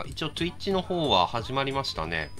あ一応 Twitch の方は始まりましたね。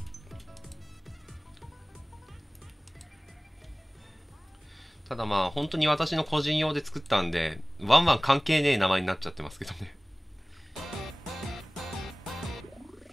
ただまあ本当に私の個人用で作ったんでワンワン関係ねえ名前になっちゃってますけどね。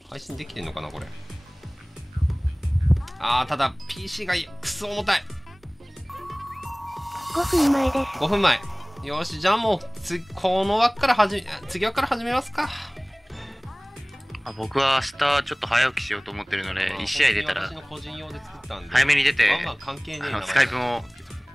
配信できてんのかなこれ。あーただ PC がくそ重たい。5分前です。5分前。よしじゃあもうつこの枠から始め次枠から始めますかあ僕は明日ちょっと早起きしようと思ってるので、1試合出たら早めに出てあのスカイプも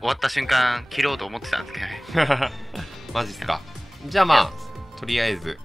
終わった瞬間切ろうと思ってたんですけどね。マジっすか。じゃあまあとりあえず。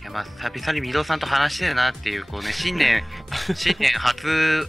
いやまあ久々に御堂さんと話してるなっていうこうね新年 新年初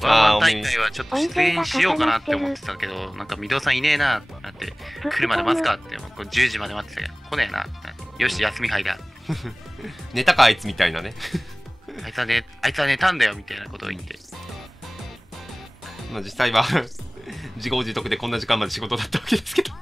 ワンワン大会はちょっと出演しようかなって思ってたけどなんか御堂さんいねえなってなって来るまで待つかってこう10時まで待ってたけど来ねえなってよし休み入だ 寝たかあいつみたいなね。あいつはねあいつは寝たんだよみたいなことを言って。まあ実際は 自業自得でこんな時間まで仕事だったわけですけど。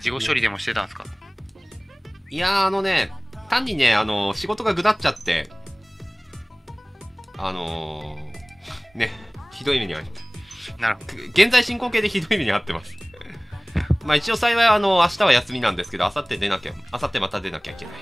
事後処理でもしてたんですか？いやーあのね単にねあの仕事がぐだっちゃってあのー、ねひどい目に遭いなるほ現在進行形でひどい目に遭ってますまあ一応幸いあの明日は休みなんですけど明後日出なきゃ明後日また出なきゃいけない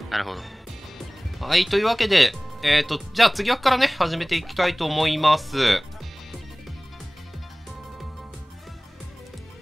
どなるほどはい、というわけで、えっ、と、じゃあ次枠からね、始めていきたいと思います。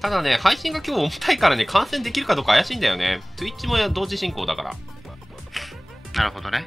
ただね、配信が今日重たいからね、観戦できるかどうか怪しいんだよね。Twitch も同時進行だから。なるほどね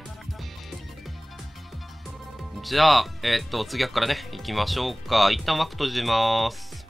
じゃあ、えっ、と、次枠からね、行きましょうか。一旦枠閉じます。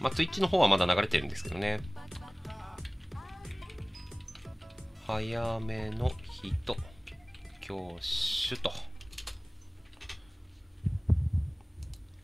まあ、Twitch の方はまだ流れてるんですけどね。早めの人、教師と。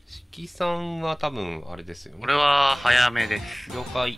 式さんは多分あれですよね。これは早めです了解。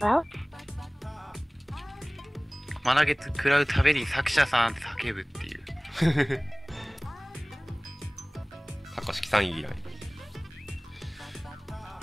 わマナゲツ食らうたびに作者さんって叫ぶっていう過去式さん以外。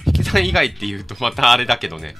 式さん以外って言うとまたあれだけどね。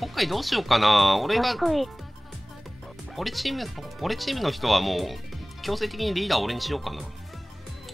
今回どうしようかな。俺が。俺チーム、俺チームの人はもう強制的にリーダー俺にしようかな。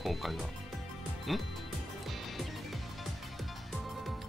今回は。ん？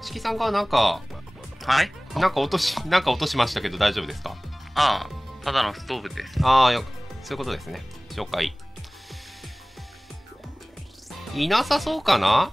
式さんがなんか、はい？なんか落とし、なんか落としましたけど大丈夫ですか？ああただのストーブです。ああよそういうことですね。紹介。いなさそうかな？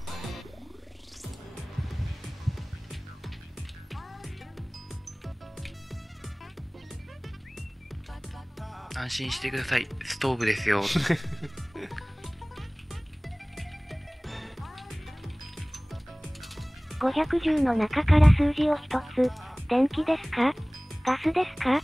安心してください。ストーブですよ。510の中から数字を一つ。電気ですか？ガスですか？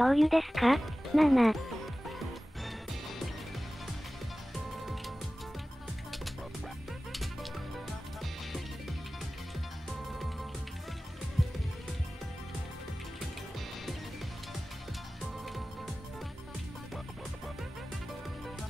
灯油ですか ?7。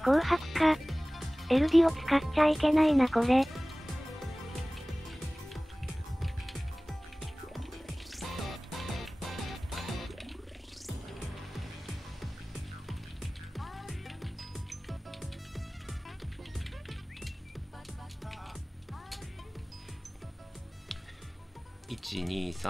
紅白か。LD を使っちゃいけないなこれ。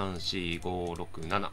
1234567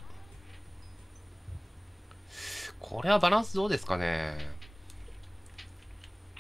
これはバランスどうですかね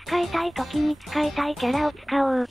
使いたい時に使いたいキャラを使おう。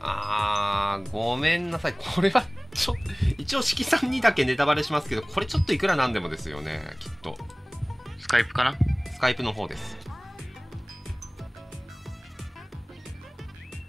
あーごめんなさいこれはちょ一応式さんにだけネタバレしますけどこれちょっといくらなんでもですよねきっとスカイプかなスカイプの方です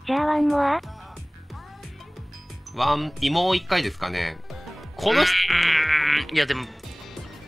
じゃあワンモアワンもう1回ですかね。このうーん。いやでも。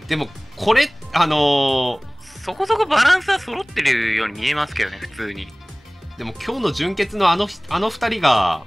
でもこれあのそこそこバランスは揃ってるように見えますけどね普通に。ーでも今日の純潔のあのひあの2人が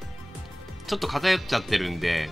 ちょっと偏っちゃってるんで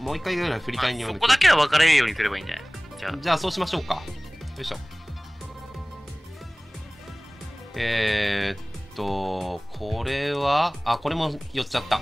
もう一回ぐらい振り返りにまあそこだけは分かれるようにすればいいんじゃない？じゃあ。じゃあそうしましょうか。よいしょ。えー、っと、これは、あ、これも寄っちゃった。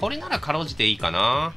これならかろうじていいかな。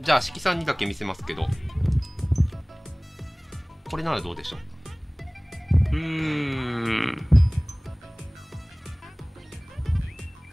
じゃあ、色さんにだけ見せますけど。これならどうでしょう？うーん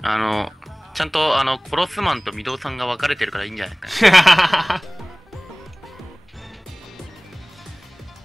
あのちゃんとあのコロスマンと御堂さんが分かれてるからいいんじゃないかね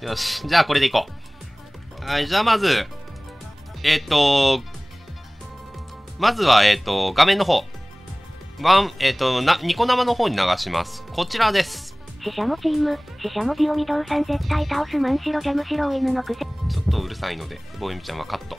よし、じゃあこれでいこう。はい、じゃあまず、えっ、と、まずは、えっ、と、画面の方。ワン、えっ、と、な、ニコ生の方に流します。こちらです。死者もチーム、死者もディオミドウさん絶対倒すマンシロジャムシロウ犬のくせ。ちょっとうるさいので、ボエミちゃんはカット。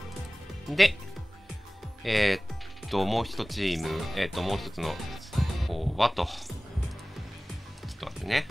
で、えーっと、もう一チーム、えーっと、もう一つの方はと。ちょっと待ってね。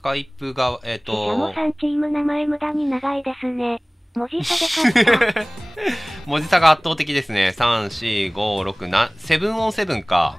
カイプが、えーっ死者もと、さんチーム名前無駄に長いですね。文字差で勝。文字差が圧倒的ですね。3、4、5、6、な、セブンオンセブンか。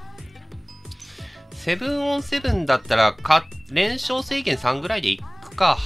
セブンオンセブンだったら、か、連勝制限3ぐらいでいくか。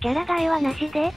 キャラ替えはなしで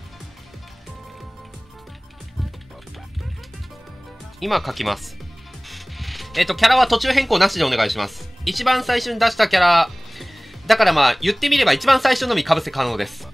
今書きます。えっ、と、キャラは途中変更なしでお願いします。一番最初に出したキャラ、だからまあ、言ってみれば一番最初のみ被せ可能です。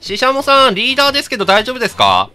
シシャモさん、リーダーですけど大丈夫ですか？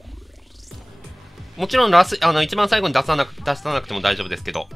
もちろんラス、あの、一番最後に出さなく、出さなくても大丈夫ですけど。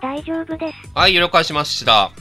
大丈夫です。はい、了解しました。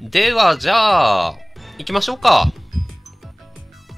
では、じゃあ、行きましょうか。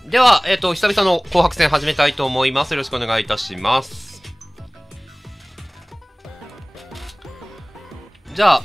では、えっ、と、久々の紅白戦始めたいと思います。よろしくお願いいたします。じゃあ、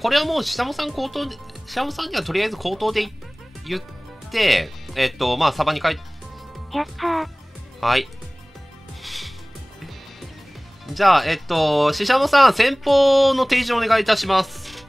これはもう、下もさん口頭で、下もさんにはとりあえず口頭で言って、えっ、と、まあ、サバに書い100ハー。はい。じゃあ、えっと、ししゃもさん、先方の提示お願いいたします。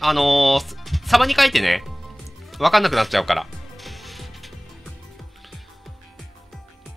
あのー、サバに書いてね。わかんなくなっちゃうから。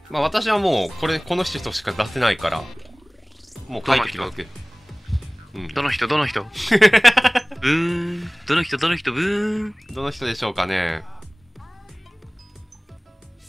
まあ私はもう、これ、この人しか出せないから、もう書いてきますけど。うん。どの人どの人？ブーンどの人どの人？ブーンどの人でしょうかね。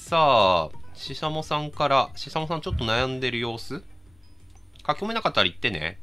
さあ、ししゃもさんから、ししゃもさんちょっと悩んでる様子？書き込めなかったら言ってね。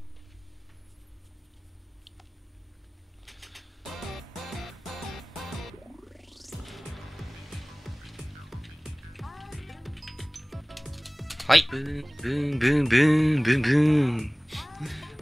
はい。ブーンブーンブーンブーンブーンブーン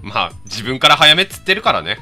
まあ、自分から早めっつってるからね。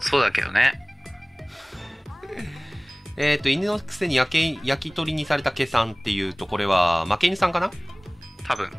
そうだけどねえっ、と、犬のくせに焼け焼き鳥にされた毛さんっていうと、これは、負け犬さんかな？多分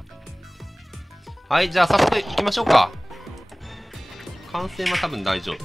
はい、じゃあ早速行きましょうか。感染は多分大丈夫。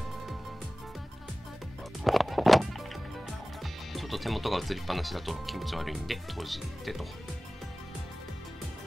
ちょっと手元が映りっぱなしだと気持ち悪いんで、閉じてと。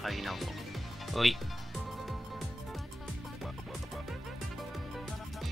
はい直そうはい。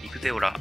行くぜオラ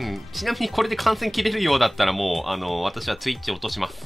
うん。ちなみにこれで感染切れるようだったらもう、あの、私はツイッチ落とします。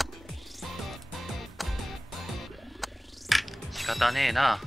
仕方ねえな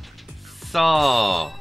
さあ。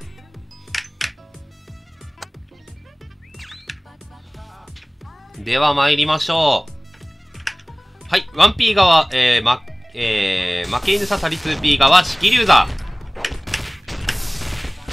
では参りましょう。はい、1P 側、えー、ま、えー、負け犬刺さり 2P 側、式流座。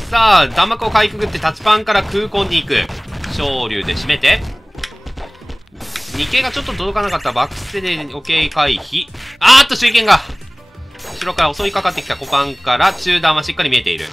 さあ、弾幕をかいくぐってタッチパンから空港に行く。昇竜で締めて。2系がちょっと届かなかったバックステで OK 回避。あーっと手裏剣が。後ろから襲いかかってきたコパンから中段はしっかり見えている。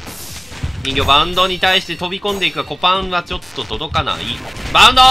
人形バウンドに対して飛び込んでいくがコパンはちょっと届かない。バウンド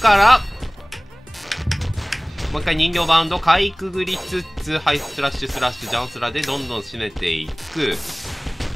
からもう一回人形バウンドかいくぐりつつハイスラッシュスラッシュジャンスラでどんどん締めていく。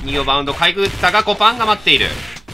人形バウンドかいくぐったがコパンが待っている。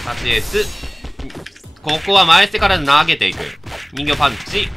タチエース。ここは前ステから投げていく。人形パンチ。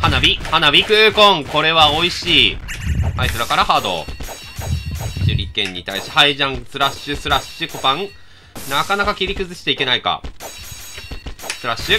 花火花火空コンこれは美味しい。ハイスラからハード。手裏剣に対しハイジャンスラッシュスラッシュコパン。なかなか切り崩していけないか。スラッシュ。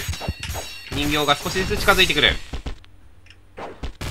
人形が少しずつ近づいてくる。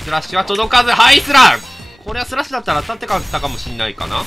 スラッシュは届かずハイスラこれはスラッシュだったら当たってかったかもしんないかな。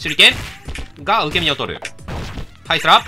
手裏剣。が受け身を取る。ハイスラ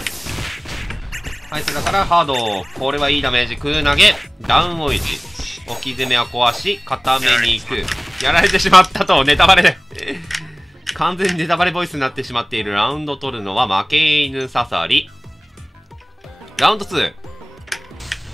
ハイスラからハード。これはいいダメージ。空投げ。ダウンオイジ置き攻めは壊し固めに行く。やられてしまったとネタバレで。完全にネタバレボイスになってしまっている。ラウンド取るのは負け犬刺さり。ラウンド2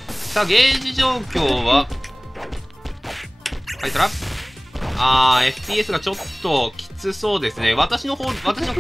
さあゲージ状況は？はいたら？あー FPS がちょっときつそうですね。私の方私の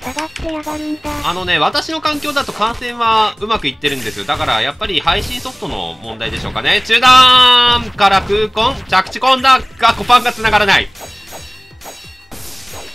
下がってやがるんだ。あのね、私の環境だと感染はうまくいってるんですよ。だからやっぱり配信ソフトの問題でしょうかね。中段から空コン、着地コンだがコパンが繋がらない。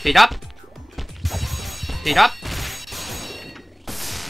手だ手だ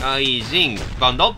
大臣、バンド。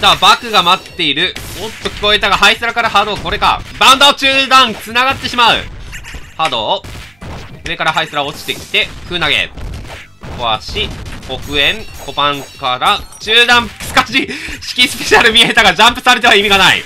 さあ、バックが待っている。おっと聞こえたが、ハイスラからハード、これか。バンド中段繋がってしまう。ハード上からハイスラ落ちてきて、空投げ。壊し、黒煙、コパンから、中段、しかし、式スペシャル見えたが、ジャンプされては意味がない。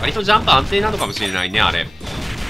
割とジャンプ安定なのかもしれないね、あれ。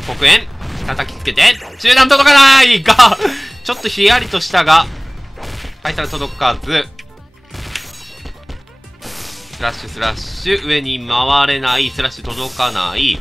黒煙、叩きつけて、中段届かないが、ちょっとひやりとしたが、ハイスラ届かず、スラッシュスラッシュ上に回れないスラッシュ届かない。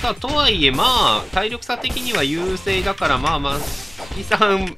さあとはいえまあ体力差的には優勢だからまあまあ月さん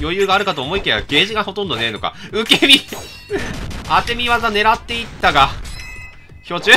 余裕があるかと思いきやゲージがほとんどねえのか。受け身 当て身技狙っていったが標中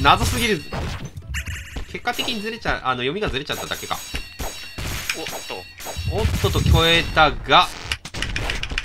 謎すぎる。結果的にずれちゃあの読みがずれちゃっただけか。おっと。おっとと聞こえたが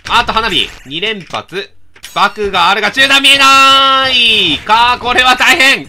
あと花火。2連発バクがあるが中段見えない。かこれは大変。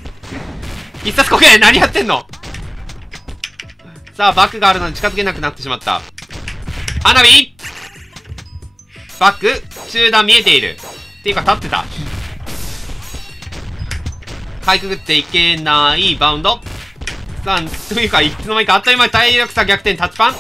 必殺国営何やってんの？さあバックがあるのに近づけなくなってしまった。花火。バック中段見えている。っていうか立ってた。かいくぐっていけないバウンド。さあというかいつの間にかあっという間に体力差逆転タッチパン。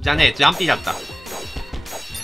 じゃねえジャンピーだった。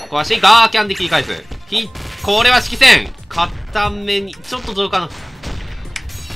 壊しガーキャンで切り返す。ひこれは色線片目にちょっと届かな。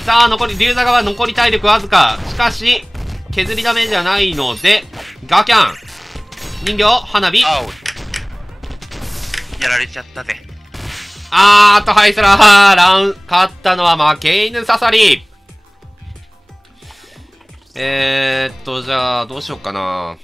さあ残り龍座側残り体力わずか。しかし削りダメージはないのでガーキャン。人形花火。やられちゃったぜ。あーっとハイスラーラウン勝ったのは負け犬刺さり。えー、っとじゃあどうしようかな。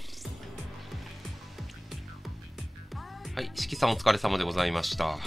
はい、四季さんお疲れ様でございました。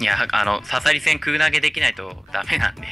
いやあの刺さり線空投げできないとダメなんで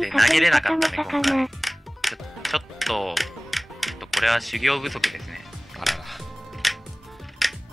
で投げれなかったねまさかな。ちょちょっとちょっとこれは修行不足ですねあらら。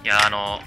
いやあの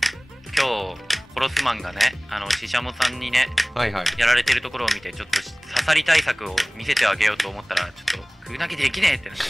今日コロスマンがねあのシシャモさんにねはいはい。やられてるところを見てちょっと刺さり対策を見せてあげようと思ったらちょっと空投げできねえってなって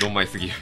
どんまいすぎる。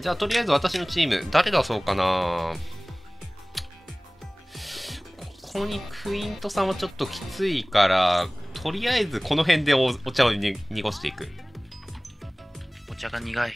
じゃあ、とりあえず私のチーム、誰出そうかなここにクイントさんはちょっときついから、とりあえずこの辺でおお茶をに濁していく。お茶が苦い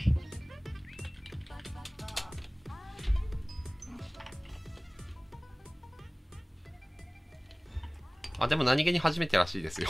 あ、でも何気に初めてらしいですよ。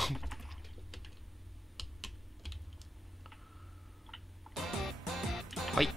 はい。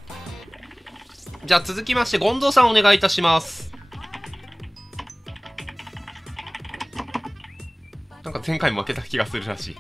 じゃあ続きまして、権藤さんお願いいたします。なんか前回負けた気がするらしい。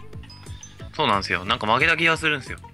そうなんですよ。なんか負けた気がするんですよ。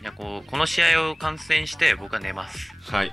いやこうこの試合を観戦して僕は寝ます。はい。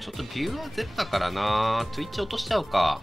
ちょっとビューはゼロだからな。Twitch 落としちゃうか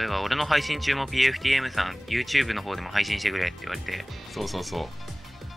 そういえば俺の配信中も PFTM さん YouTube の方でも配信してくれって言われて。そうそうそう。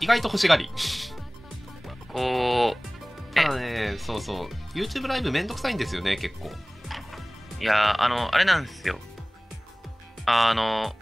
意外と欲しがり。こうただねそうそう。YouTube ライブめんどくさいんですよね結構。いやあのあれなんですよ。あの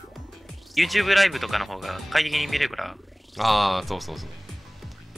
YouTube ライブとかの方が快適に見れるから。ああそうそうそう。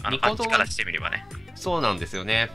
あのっちからしてみればね。そうなんですよね。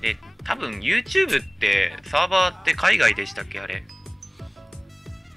で多分 YouTube ってサーバーって海外でしたっけあれ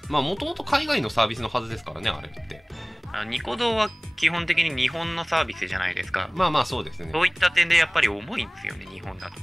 まあもともと海外のサービスのはずですからねあれって。あニコ動は基本的に日本のサービスじゃないですか。まあまあそうですね。そういった点でやっぱり重いんですよね日本だと。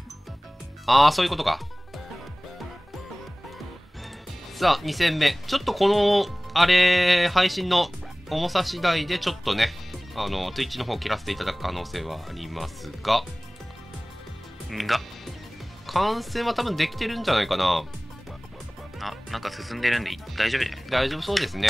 ああそういうことか。さあ2戦目。ちょっとこのあれ配信の重さ次第でちょっとねあの Twitch の方切らせていただく可能性はありますが。んが。観戦は多分できてるんじゃないかなあなんか進んでるんで大丈夫じゃない？大丈夫そうですね。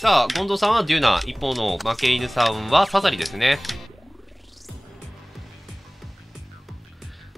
さあ権藤さんはデュナ一方の負け犬さんはサザリですね。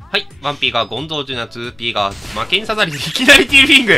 はい、1P がゴンゾージュナ、2P が負け犬サザリでいきなりティーフィング。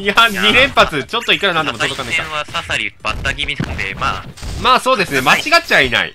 いや、いや2連発、ちょっといくらなんでも届かないか？戦はササリバッタ気味なんでまあ。まあそうですね、間違っちゃいない。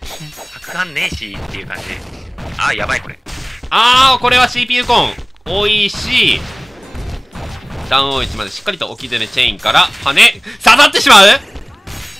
たくさんねえしっていう感じ。であやばいこれあー、これは CPU コン。おいしい。ダウン1までしっかりと置き攻めチェインから跳ね、刺さってしまう？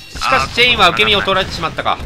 しかしチェインは受け身を取られてしまったか。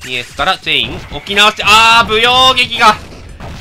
2S からチェイン、置き直して、あー、舞踊劇が、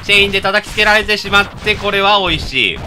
チェインで叩きつけられてしまって、これは美味しい。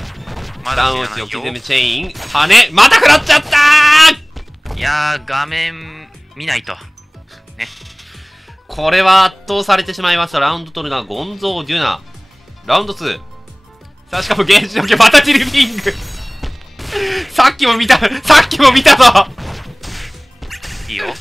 まダウン知らないよ置き攻めチェイン、跳ね、また食らっちゃったーいやー画面見ないとこれは圧倒されてしまいました。ラウンド取るのはゴンゾー・デュナ。ラウンド2。さあ、しかもゲージのけまたチルフィング。さっきも見た、さっきも見たぞいいよ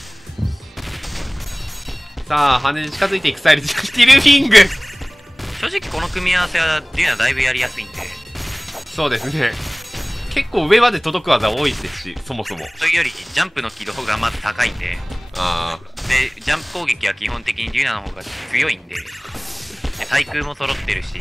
さあ、羽で近づいていくスタイル、ティルフィング正直この組み合わせはっていうのはだいぶやりやすいんでそうですね。結構上まで届く技多いですし、そもそも。というよりジャンプの軌道がまず高いんであでジャンプ攻撃は基本的にリュウナの方が強いんでで対空も揃ってるし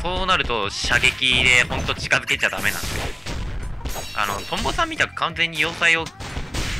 そうなると射撃でほんと近づけちゃダメなんであのトンボさんみたく完全に要塞を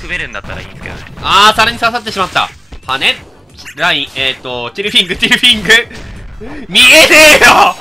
組めるんだったらいいんですけどねあー、さらに刺さってしまった。羽ライン、えっ、ー、と、ティルフィング、ティルフィング。見えねえよ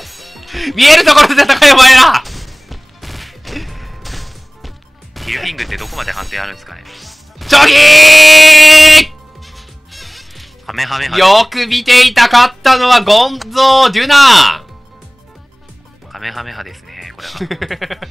見えるところで戦いお前らヒルフィングってどこまで判定あるんですかねチョギハメハメハ。ーよく見ていたかったのはゴンゾー・デュナ。カメハメハですねこれは。ー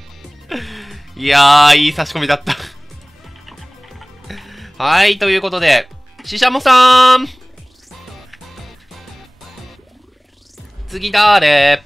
いやー、いい差し込みだった。はい、ということで、シシャモさん。次だーれ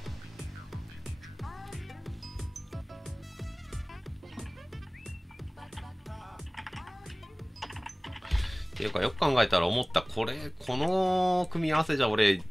っていうかよく考えたら思ったこれこの組み合わせじゃ俺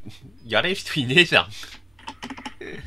やれる人いねえじゃん。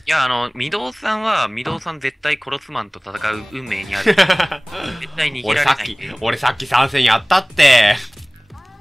いやあの御堂さんは御堂さん絶対殺すマンと戦う運命にある。絶対逃げ俺さっきられないんで俺さっき参戦やったって。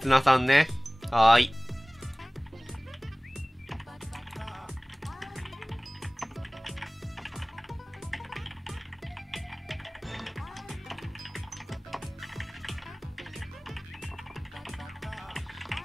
綱さんね。はーい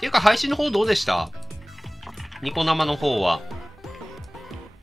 っていうか配信の方どうでした？ニコ生の方は。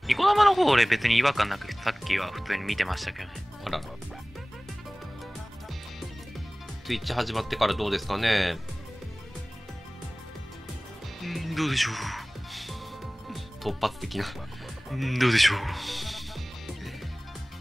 ニコ生の方俺別に違和感なくさっきは普通に見てましたけどね。あらら。Twitch 始まってからどうですかね？うんどうでしょ突発的な。ううんどうでしょ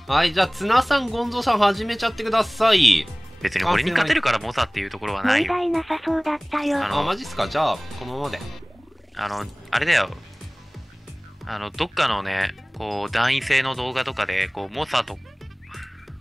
う。はいじゃあ綱さんゴンゾーさん始めちゃってください別に俺に勝てるから猛者っていうところはないよ問題なさそうだったよ。あのあマジっすか？じゃあこのままであのあれだよあのどっかのねこう団員制の動画とかでこう猛者と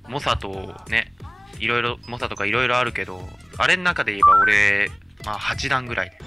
猛者とねいろいろ猛者とかいろいろあるけどあれの中で言えば俺まあ8段ぐらいで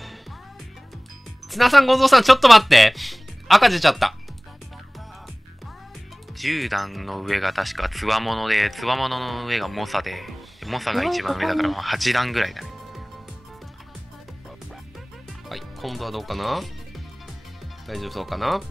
綱さん、ゴンゾーさん、ちょっと待って。赤出ちゃった。10段の上が確かつわもので、つわものの上が猛者で、猛者が一番上だからまあ8段ぐらいだね。はい、今度はどうかな？大丈夫そうかな？は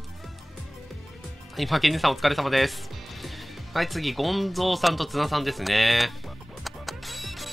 い、負けにさんお疲れ様です。はい、次、ゴンゾーさんと綱さんですね。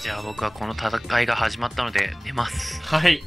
じゃあ僕はこの戦いが始まったので寝ます。はい。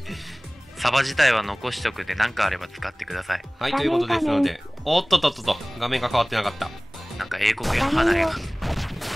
サバ自体は残しとくんで何かあれば使ってください。はい、ということですので、おっとっとっとっと、画面が変わってなかった。なんか英国や離れが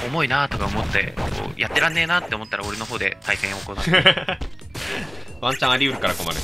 重いなとか思って、こうやってらんねえなって思ったら俺の方で対戦を行って。ワンチャンあり得るから困る。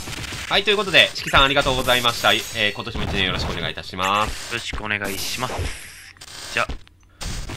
はい、ということで、しきさんありがとうございました。えー今年も一年よろしくお願いいたします。よろしくお願いします。じゃあ、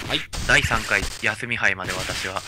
はい。第3回休み杯まで私は、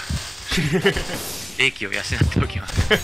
霊気を養っておきます。お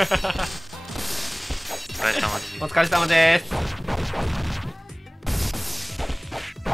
疲れ様ですお。疲れ様です。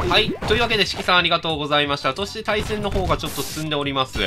はい、というわけで、しきさんありがとうございました。そして対戦の方がちょっと進んでおります。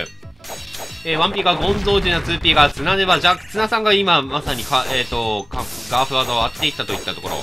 えー、1P がゴンゾージュナ、2P がツナネバ、ジャック、ツナさんが今まさにか、えっ、とか、ガーフ技を当てていったといったところ、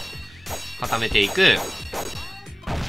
固めていく。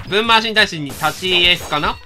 分回しに対してに立ち S かな？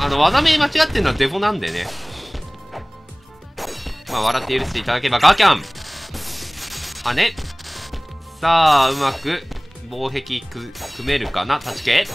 あの、技名間違ってるのはデフォなんでね。まあ、笑って許していただければ、ガキャン羽さあ、うまく、防壁く、組めるかな？立ち系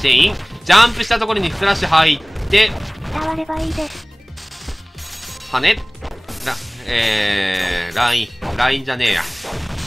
チェイン。ジャンプしたところにフラッシュ入って、伝わればいいです。羽ラ、えー、ライン、ラインじゃねえや。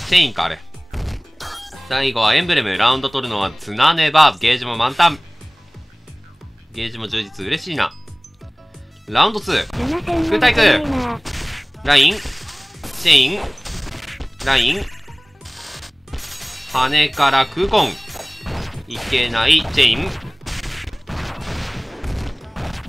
チェインか、あれ。最後はエンブレム、ラウンド取るのはツナネバ、ゲージも満タン。ゲージも充実、嬉しいな。ラウンド2、ユナ戦空対空。ライン、チェイン、ライン、羽から空コン、いけない、チェイン。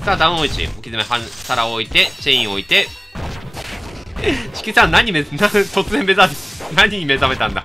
さあ、ダウン置いて、置き詰め、皿を置いて、チェインを置いて、しきさん、何め、突然目覚め、何に目覚めたんだ。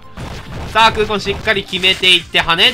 さあ、空コンしっかり決めていって、羽、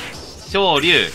昇竜。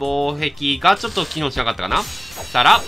防壁がちょっと機能しなかったかな皿、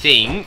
チェイン、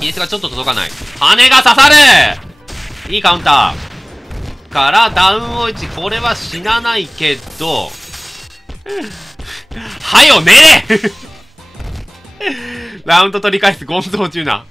ヒネスがちょっと届かない。羽が刺さるいいカウンター。から、ダウンオイチ、これは死なないけど、はよ寝れ ラウンド取り返すゴンゾー中な。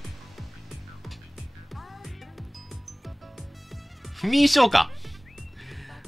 不眠症か。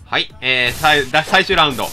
はい、えー、最、だ最終ラウンド。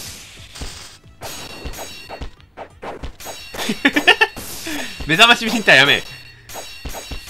目覚ましビンターやめ。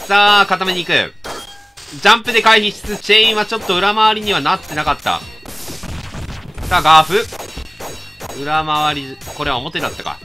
さあ、固めに行く。ジャンプで回避しつつ、チェーンはちょっと裏回りにはなってなかった。さあ、ガーフ。裏回り、これは表だったか。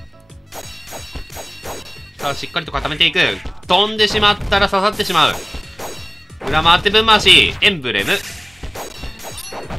さあ、しっかりと固めていく。飛んでしまったら刺さってしまう。裏回って分回し。エンブレム。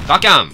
ガキャン。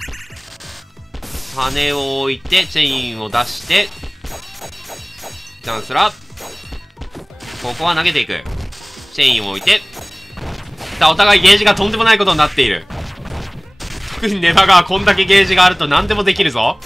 羽を置いて、チェーンを出して、チャンスラ。ここは投げていく。チェーンを置いて。さあ、お互いゲージがとんでもないことになっている。特にネバがこんだけゲージがあると何でもできるぞ。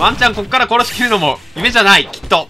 ワンチャンこっから殺しきるのも夢じゃない、きっと。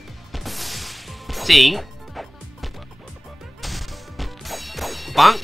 チェーン。バン。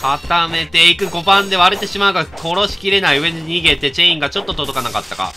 固めていく5番で割れてしまうが殺しきれない上に逃げてチェーンがちょっと届かなかったか。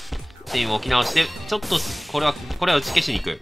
チェーンを置き直して、ちょっと、これは、これは打ち消しに行く。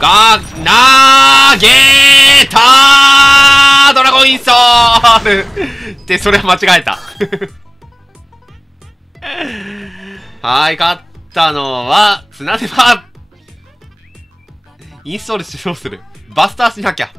が、なーげーたードラゴンインソールって、それは間違えた。はい、勝ったのは、砂手バインストールしどうするバスターしなきゃ。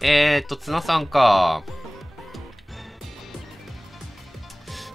えーっと、綱さんか。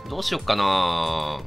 どうしよっかな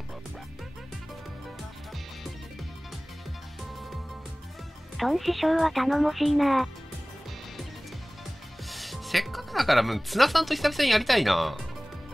トン師匠は頼もしい。なせっかくだから、もう綱さんと久々にやりたい。な。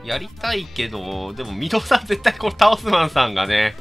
やりたい。けど、でも、御堂さん絶対このタオスマンさんがね、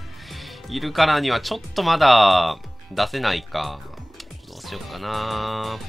い。るからにはちょっとまだ出せない。か。どうしようかな。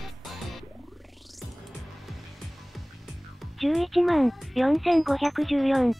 11万4514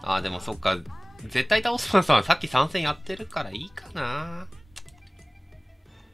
あー、でもそっか。絶対タオスマンさんはさっき参戦やってるからいいかな。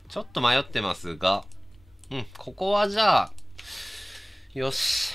ちょっと迷ってますが。うん、ここはじゃあ、よし。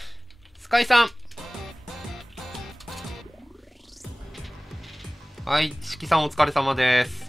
スカイさん。はい、しきさんお疲れ様です。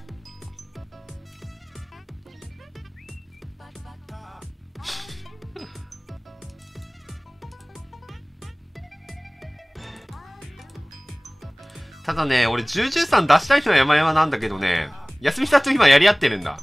ただね、俺、ジュージューさん出したいのは山々なんだけどね、休みさんと今やり合ってるんだ。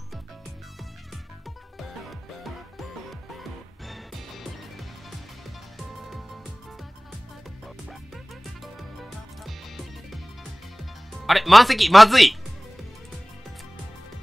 あれ満席まずい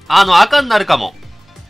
あの、赤になるかも。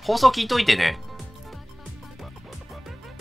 放送聞いといてね。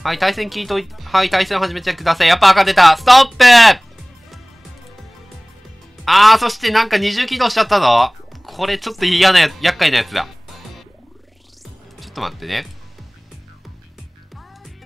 はい、対戦聞いとい、はい、対戦始めてください。やっぱ赤出た。ストップあー、そしてなんか二重起動しちゃったぞ。これちょっと嫌なやつ、厄介なやつだ。ちょっと待ってね。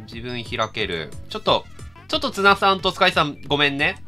自分開ける。ちょっと、ちょっとツナさんとスカイさんごめんね。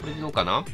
これでどうかな？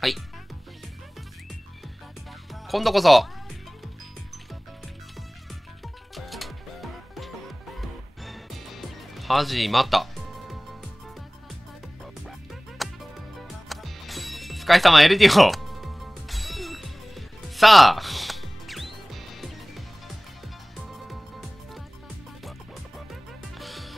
はい。今度こそ。始まった。スカイ様 LD を。さあ。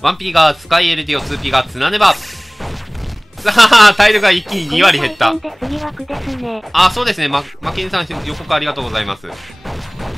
1P がスカイ LD を 2P がつなねば。さあ、体力が一気に2割減った。あ、そうですね。ま、マケンさん予告ありがとうございます。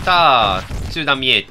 さあ、中段見え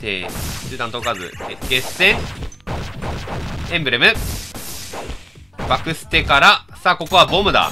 て、中段解かず、え決戦エンブレムバクステから、さあ、ここはボムだ。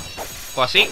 壊し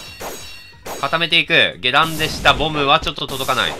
固めていく。下段でした。ボムはちょっと届かない。っ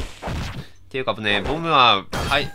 ていうかね、ボムは、はい。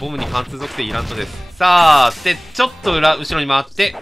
ボムに貫通属性いらんとです。さあ、で、ちょっと裏、後ろに回って、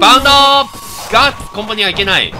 バウンドがコンボにはいけない。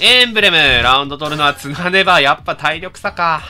エンブレムラウンド取るのはつがねば、やっぱ体力差か。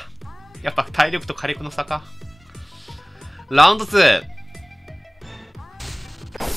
やっぱ体力と火力の差か。ラウンド2。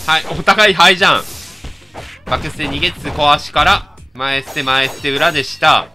はい、お互いハイじゃん。バックス逃げつつ小足から、前捨て前捨て裏でした。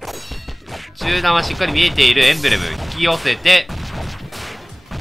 中段はしっかり見えているエンブレム。引き寄せて、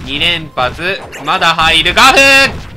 2連発、まだ入る。ガフ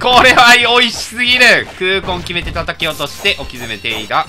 これは美味しすぎる空根決めて叩き落として置き詰めていた。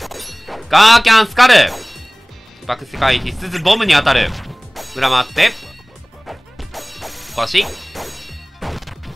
ガーキャンスカルバック世界必須ボムに当たる。裏回って。腰。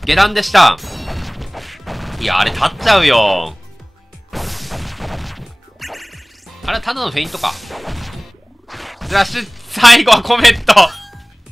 下段でした。いや、あれ立っちゃうよ。あれは、ただのフェイントか。スラッシュ、最後はコメット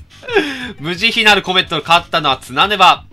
無慈悲なるコメット勝ったのはつなねば。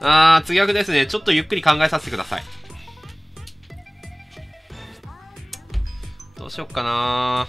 あー、次役ですね。ちょっとゆっくり考えさせてください。どうしよっかな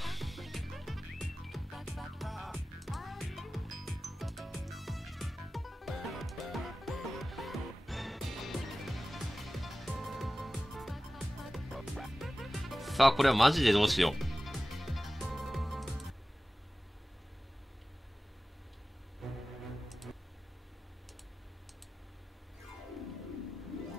さあ、これはマジでどうしよう。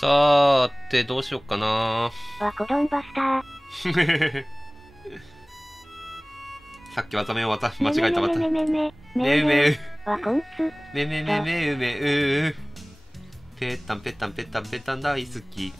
さあーて、どうしよっかなわこどんバスター。さっき技名を渡間違えた渡めめめめめめうめうわこんつ。めめめめうめうぺったんぺったんぺったんぺったん大好き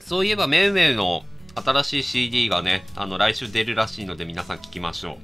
そういえばめうめうの新しい CD がねあの来週出るらしいので皆さん聞きましょ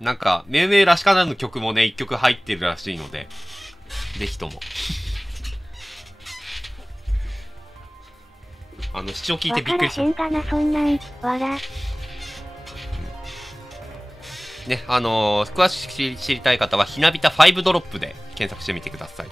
うなんかめうめうらしからぬ曲もね1曲入ってるらしいのでぜひともあの視聴聞いてびっくりしわからへんがなそんなん。わら。ね、あのー詳しく知りたい方は、ひなびた5ドロップで検索してみてください。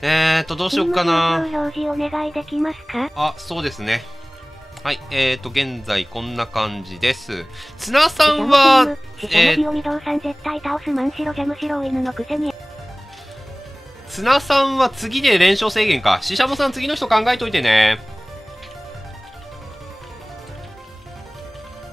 えーと、どうしよっかな。表示お願いできますか？あ、そうですね。はい、えーと、現在こんな感じです。綱さんは、シシャモビオミドウさん絶対倒すマンシロジャムシロウ犬のくせに。綱さんは次で連勝制限か。ししゃもさん次の人考えといてね。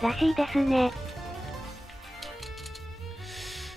らしいですね。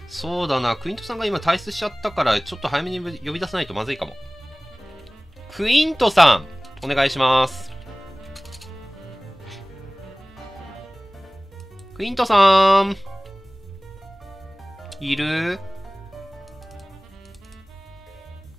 そうだな、クイントさんが今退出しちゃったから、ちょっと早めに呼び出さないとまずいかも。クイントさん、お願いします。クイントさん。いる？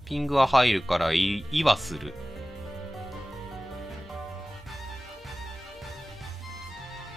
ピングは入るからい、いはする。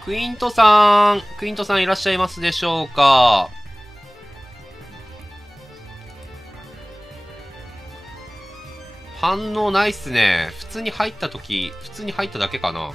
クイントさん、クイントさんいらっしゃいますでしょうか？反応ないっすね。普通に入ったとき、普通に入っただけかな。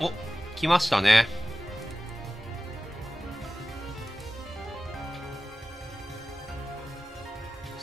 お、来ましたね。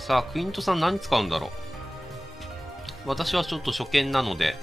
さあ、クイントさん何使うんだろう？私はちょっと初見なので、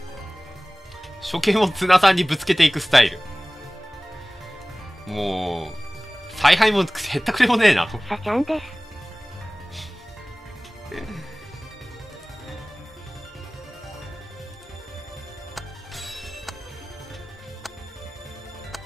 初見を綱さんにぶつけていくスタイル。もう、采配もへったくれもねえな。さちゃんです。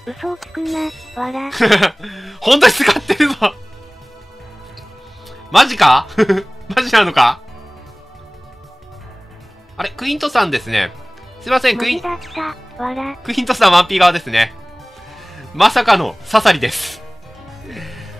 嘘をつくな、わら。本当に使ってるぞマジか？マジなのか？あれ、クイントさんですね。すいません、クイン。クイントさんワンピー側ですね。まさかのササリです。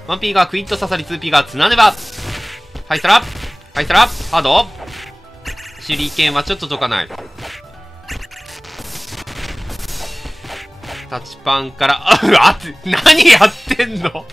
ワンピー側、クイントササリ、ツーピー側、つなねば。はい、さら？はい、さら？ハード？手裏剣はちょっと解かない。タッチパンから、あ、あつ、何やってんの？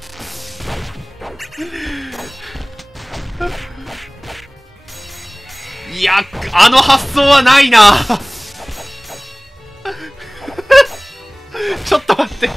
いや、あの発想はないな ちょっと待って。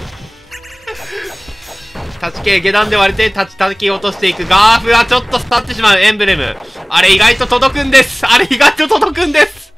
タチ系下段で割れて、タチ叩き落としていく。ガーフはちょっと去ってしまう、エンブレム。あれ意外と届くんです。あれ意外と届くんです。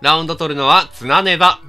ラウンド取るのは、ツナネバ。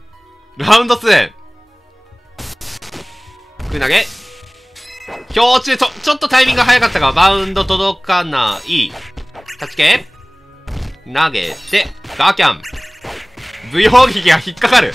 ラウンド2。ク投げ。表中と、ちょっとタイミング早かったが、バウンド届かない。タチ系投げて、ガーキャン。舞踊劇が引っかかる。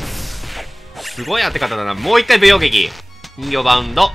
すごい当て方だな。もう一回舞踊劇。人形バウンド。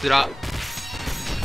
つら。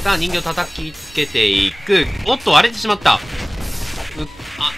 さあ、人形叩きつけていく。おっと、割れてしまった。う、あ、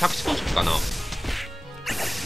着地 construct かな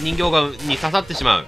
人形が、に刺さってしまう。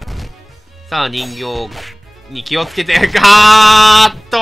さあ、人形に気をつけて、ガーッと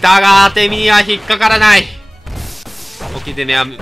だが、当て身には引っかからない。置き手目は、め、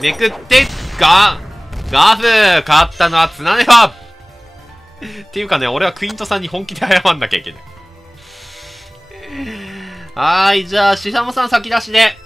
めくって、ガー、ガーフ勝ったのはツナネバっていうかね、俺はクイントさんに本気で謝んなきゃいけない。はーい、じゃあ、シシャモさん先出しで。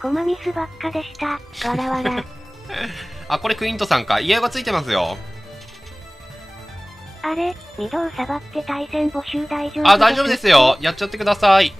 コマミスばっかでした。わらわら。あ、これクイントさんか。家がついてますよ。あれ、御堂サバって対戦募集大丈夫あ、大丈夫ですよ。やっちゃってください。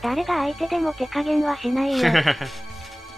誰が相手でも手加減はしないよ。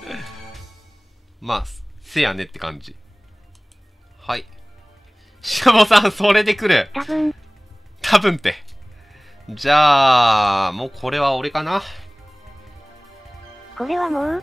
まあ、せやねって感じ。はい。シャモさん、それで来る。多分、多分って。じゃあ、もうこれは俺かな。これはもう、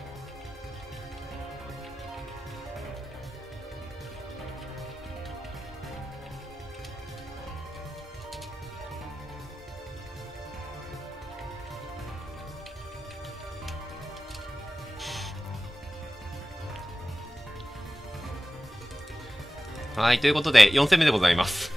はい、ということで、4戦目でございます。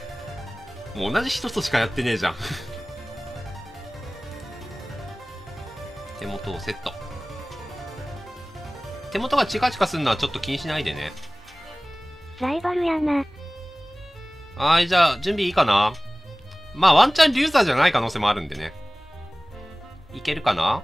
もう同じ一つしかやってねえじゃん。手元をセット。手元がチカチカするのはちょっと気にしないでね。ライバルやな。はい、じゃあ、準備いいかな？まあ、ワンチャンリューザーじゃない可能性もあるんでね。いけるかな？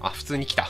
あ、普通に来た。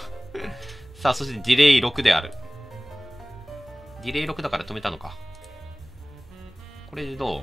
さあ、そしてディレイ6である。ディレイ6だから止めたのか。これでどう？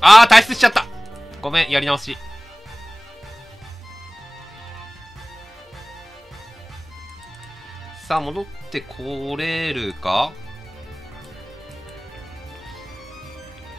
あー、退出しちゃったごめん、やり直し。さあ戻ってこれるか？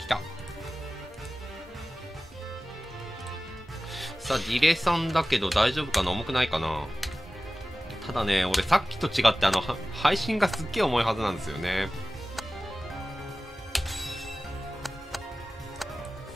来たさあディレさんだけど大丈夫かな？重くないかな？ただね俺さっきと違ってあの配信がすっげえ重いはずなんですよね。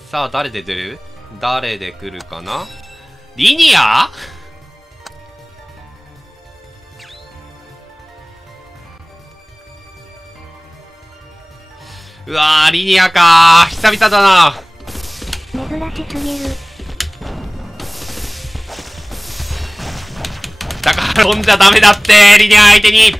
さあ誰で出る？誰で来るかな？リニア？うわーリニアかー。久々だな。珍しすぎる。だから飛んじゃダメだってリニア相手に。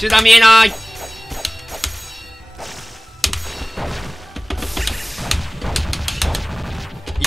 集団見えない。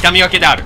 痛み分けである。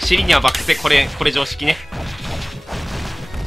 尻にはバクスこれこれ常識ね。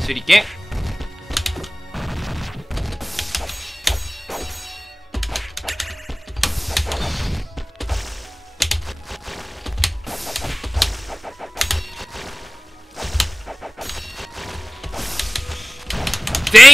手裏剣。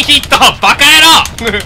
ヒットバカ野郎！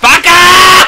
バカ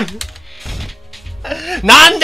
ー！なん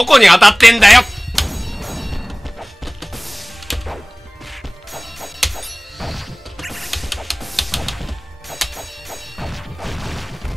どこに当たってんだよ。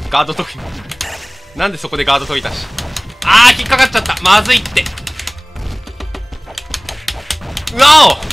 ガード解くなんでそこでガード解いたし。あー引っかかっちゃった。まずいって。うわお。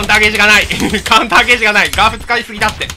ウンターゲージがない。カウンターゲージがない。ガーフ使いすぎだって。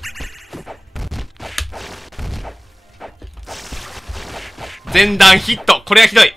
前段ヒット。これはひどい。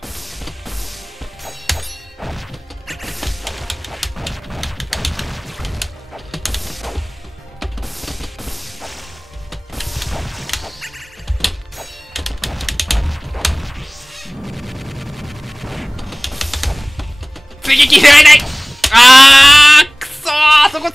追撃狙えない。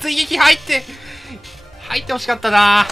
追撃入って入ってほしかったな。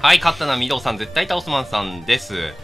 はい勝ったのは御堂さん絶対倒すマンさんです。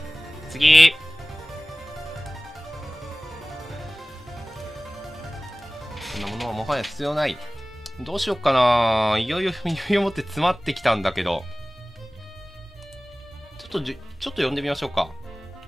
次。こんなものはもはや必要ない。どうしよっかな。いよいよ いよいよもって詰まってきたんだけど。ちょっとじゅちょっと呼んでみましょうか。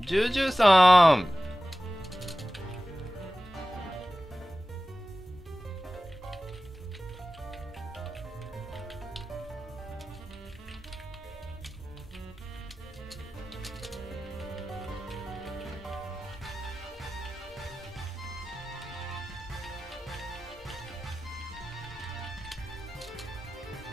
ジュージューさん。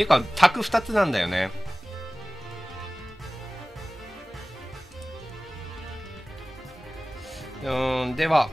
っていうか、卓2つなんだよね。うん、では。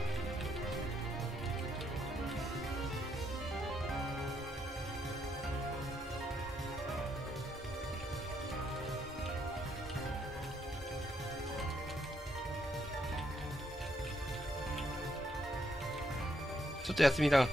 ちょっと休みだ。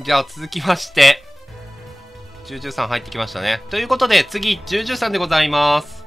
じゃあ続きまして、ジュージュさん入ってきましたね。ということで、次、ジュージュさんでございます。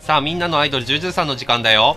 さあ、みんなのアイドル、ジュージュさんの時間だよ。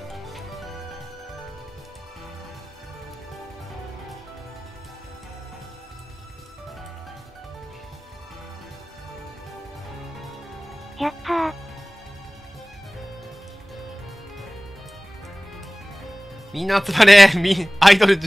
みんな集まれみ、アイドル、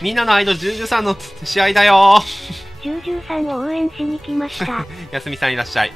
みんなのアイドル、ジュージューさんの試合だよ。ジュージューさんを応援しに来ました。やすみさんいらっしゃい。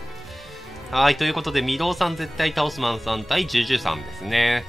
はい、ということで、御堂さん絶対倒すマンさん対ジュージューさんですね。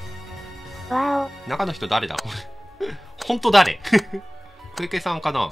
わ中の人誰だ？ほんと誰？クエクエさんかな？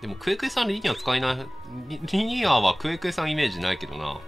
でもクエクエさんリニア使えないリリニアはクエクエさんイメージないけどな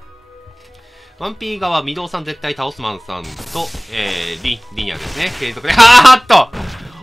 ワンピー側御堂さん絶対倒すマンさんと、えー、リリニアですね。継続で あーっと!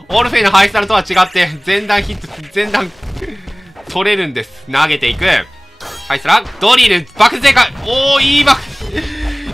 オールフェイのハイスタルとは違って前段ヒット前段 取れるんです。投げていく。はいスラドリル爆正解。おおいい爆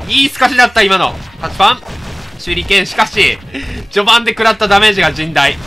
いい透かしだった今の。タッチパン手裏剣。しかし序盤で食らったダメージが甚大。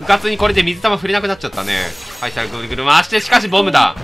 うかつにこれで水玉振れなくなっちゃったね。はいさあぐるぐる回してしかしボムだ。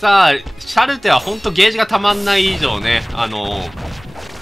さあシャルテはほんとゲージがたまんない以上ねあの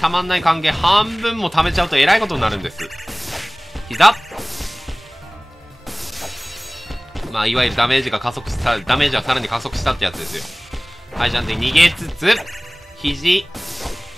たまんない還元半分も貯めちゃうとえらいことになるんです。膝。まあいわゆるダメージが加速したダメージはさらに加速したってやつですよ。はい、じゃんで逃げつつ、肘。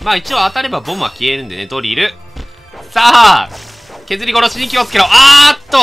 まあ一応当たればボムは消えるんでね、ドリル。さあ削り殺しに気をつけろ。あーっと。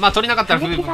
まあ取れなかったら不ろ。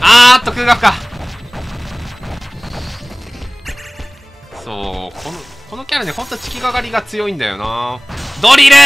あーっと空学か。そうこのこのキャラねほんとチキがかりが強いんだよな。ドリルー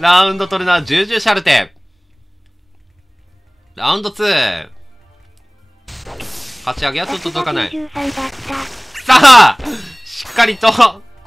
ラウンド取るなジュージューシャルテラウンド2勝ち上げはちょっと届かない。さあしっかりと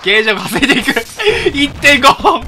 ゲージを稼いでいく。1.5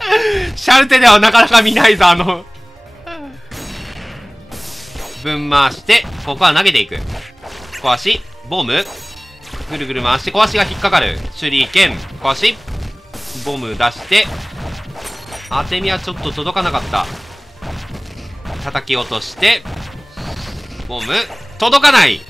シャルテではなかなか見ないぞあの。分回してここは投げていく。小足ボム。ぐるぐる回して小足が引っかかる。手裏剣。小足ボム出して当て身はちょっと届かなかった。叩き落としてボム。届かない。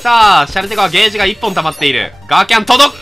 さあ、シャルテカはゲージが1本溜まっている。ガーキャン届く、お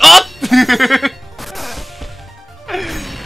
っ!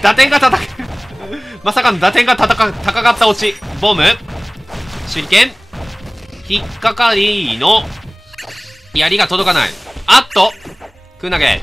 打点が叩く。まさかの打点が高か高かった落ち。ボム。手裏剣。引っかかりの、槍が届かない。あっと空投げ。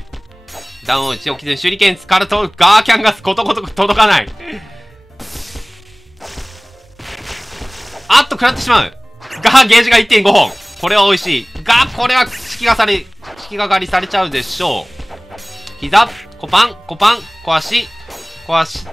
ダウンを打ち置きで手裏剣使うと、ガーキャンがことごとく届かない。あっと食らってしまう。が、ゲージが1.5本。これは美味しい。が、これは、引きがされ、引きがかりされちゃうでしょう。膝、コパン、コパン、小足、小足、ス、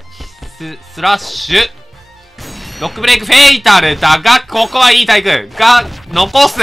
スラッシュ。ロックブレイクフェイタルだが、ここはいい体育が、残す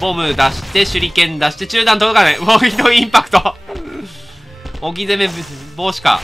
ボム出して、手裏剣出して、中段届かない。ボイドインパクト。置き攻め防止か。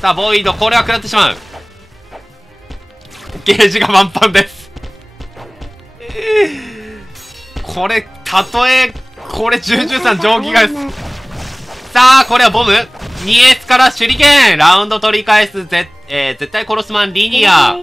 さあ、ボイド、これは食らってしまう。ゲージが満帆です。これ、たとえ、これ、ジュージューさん定規が、さあ、これはボム ?2S から手裏剣ラウンド取り返す、ぜ、えー、絶対殺すマンリニア。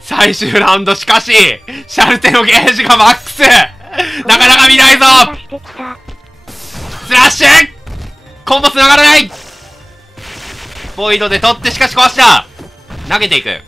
最終ラウンド、しかし、シャルテのゲージがマックス。なかなか見ないぞ。スラッシュ!コンボ繋がらない!ボイドで取って、しかし壊した。投げていく。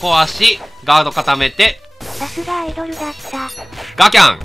壊し、ガード固めて、さすがアイドルだった。ガキャン。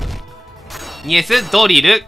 2S ドリル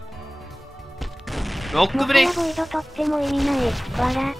ロックブレイク。もはやボイド取っても意味ない。わら。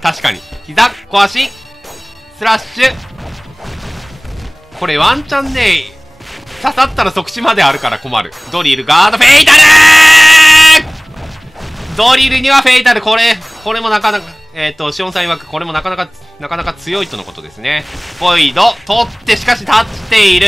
確かに。膝小足。スラッシュ。これワンチャンね。刺さったら即死まであるから困る。ドリル。ガード。フェイタルドリルにはフェイタル。これこれもなかなかえっ、とシオンさん曰くこれもなかなかなかなか強いとのことですね。ボイド。取ってしかし立っている。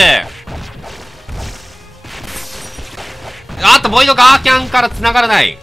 あっと、ボイドガーキャンから繋がらない。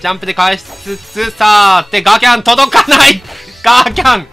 ジャンプで返しつつ、さーて、ガーキャン届かない ガーキャン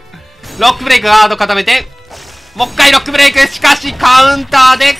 ロックブレイクガード固めて、もう一回ロックブレイクしかし、カウンターで、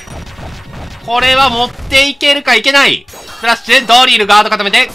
これは持っていけるかいけないフラッシュでドリルガード固めて、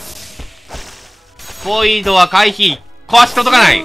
ボイドは回避。壊し届かない。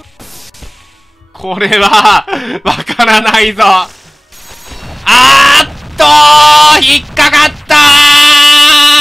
これは、わからないぞ。あーっと引っかかったー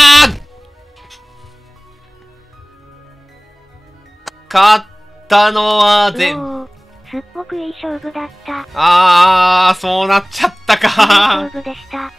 勝ったのはぜ、おーすっごくいい勝負だった。あー、そうなっちゃったいいか勝。負でした。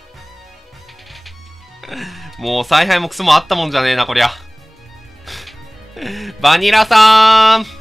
もう采配もクソもあったもんじゃねえな、こりゃ。バニラさん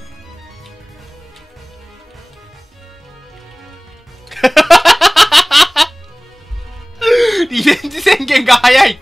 リベンジ宣言が早い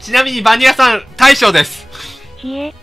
ちなみにバニラさん、大将です。冷え、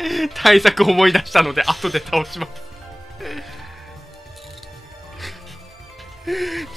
対策思い出したので、後で倒します。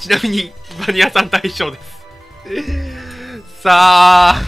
ちなみに、バニラさん大将です。さあ、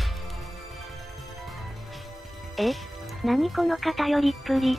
何この偏りっぷり？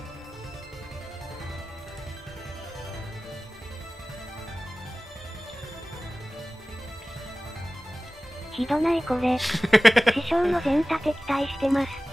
ひどないこれ。師匠の全立て期待してます。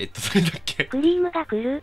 えっと、それだっけ？クリームが来る。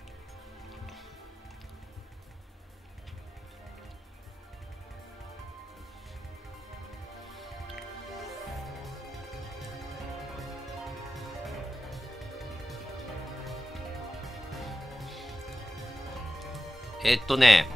えっとね、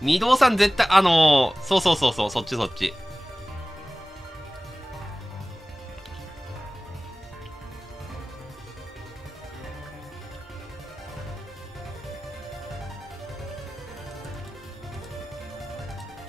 御堂さん絶対、あのー、そうそうそうそう、そっちそっち。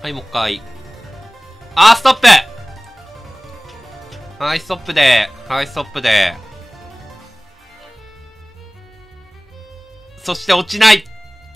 はい、もう一回。あー、ストップはい、ストップで。はい、ストップで。そして落ちない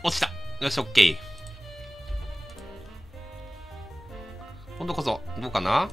落ちたよし、オッケー。今度こそ、どうかな？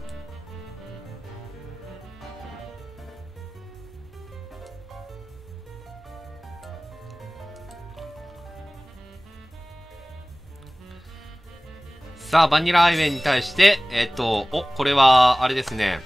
さあ、バニラアイウェイに対して、えっ、と、お、これは、あれですね。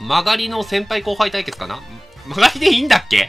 曲がりの先輩後輩対決かな？曲がりでいいんだっけ？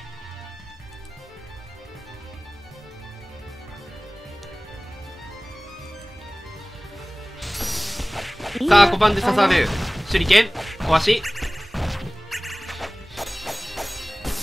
さあ、小判で刺さる。手裏剣、壊し。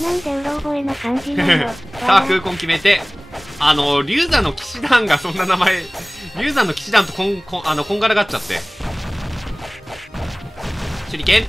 なんでうろ覚えな感じなの さあ、空根決めて。あの、龍座の騎士団がそんな名前、龍座の騎士団とこん、こん、あの、こんがらがっちゃって。手裏剣。し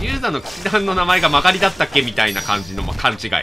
龍座の騎士団の名前が曲がりだったっけみたいな感じの、ま、勘違い。立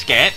ち系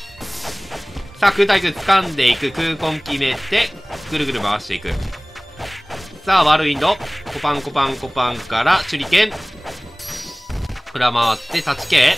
さあ、空対空掴んでいく。空根決めて、ぐるぐる回していく。さあ、ワールウィンド。コパンコパンコパンから、手裏剣。裏回って、立ち系。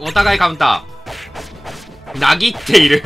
お互いカウンター。なぎっている。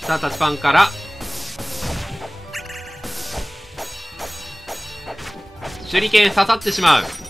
さあ、タッチパンから。手裏剣刺さってしまう。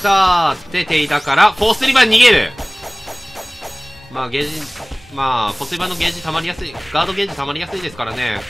さあ、出ていたから、フォースリバー逃げるまあ、ゲージ、まあ、フォースリバーのゲージ溜まりやすい、ガードゲージ溜まりやすいですからね。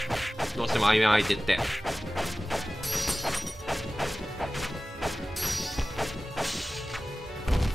どうしてもアイメン相手って。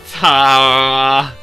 さあ、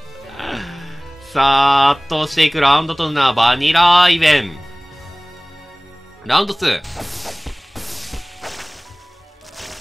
さあ、圧倒していくラウンドとなバニライベン。ラウンド2。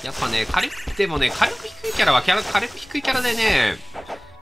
やっぱね、火力でもね、火力低いキャラはキャラ、火力低いキャラでね、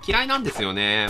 嫌いなんですよね。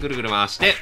ぐるぐる回して、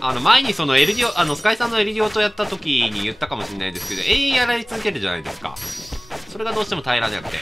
あの、前にそのエルディオ、あの、スカイさんのエルディオとやった時に言ったかもしれないですけど、永遠やられ続けるじゃないですか。それがどうしても耐えられなくて。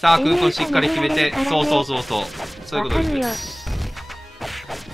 さあ空間しっかり決めてそうそうそうそうそういうことです。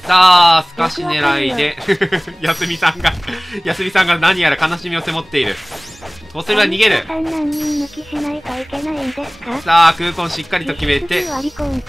さあすかし狙いで。やすみさんがやすみさんが何やら悲しみを背負っている。そうすれば逃げる。さん何人抜きしないといけないんですか？さあ空間しっかりと決めて。実質割り込ん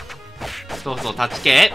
そうそう立ち系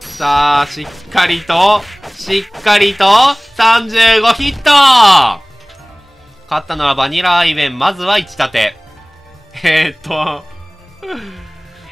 さあしっかりとしっかりと35ヒット。勝ったのはバニラアイベンまずは1立てえー、っと。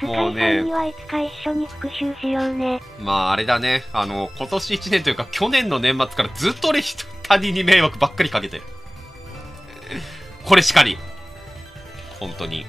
もうね。はいつか一緒に復習しようね。まああれだね。あの今年1年というか去年の年末からずっと俺人他人に迷惑ばっかりかけてる。これしかり。本当に。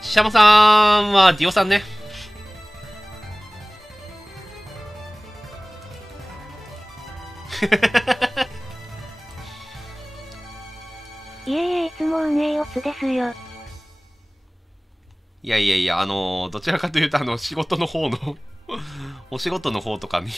シャモさんはディオさんね。いえいえ、いつも運営四つですよ。いやいやいやあのどちらかというとあの仕事の方の お仕事の方とかに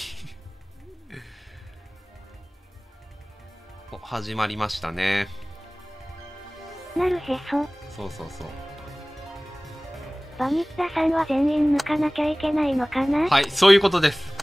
お 始まりましたね。なるへそ。そうそうそう。バニッラさんは全員抜かなきゃいけないのかな？はいそういうことです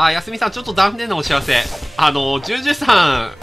あー、やすみさん、ちょっと残念なお知らせ。あの、ジュージュさん、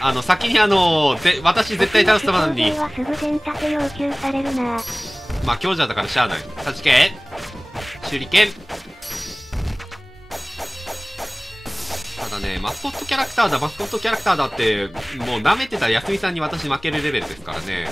あの、先にあの、ぜ私絶対倒すためなのに、はすぐ全立て要求されるな。まあ、強者だからしゃあない。立ち系手裏剣。ただね、マスコットキャラクターだ、マスコットキャラクターだって、もう舐めてたら休みさんに私負けるレベルですからね。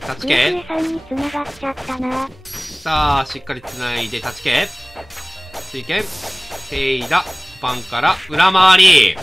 立ち上系上さんに繋がっちゃったな。さあ、しっかり繋いで立ち系水剣ペイダパンから裏回り。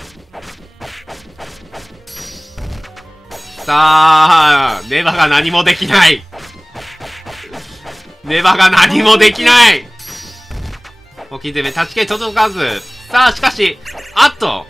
さあ、ネバが何もできない。ネバが何もできない。大きい攻め、立ち系届かず。さあ、しかし、あっと。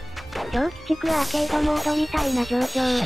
超鬼畜アーケードモードみたいな状況。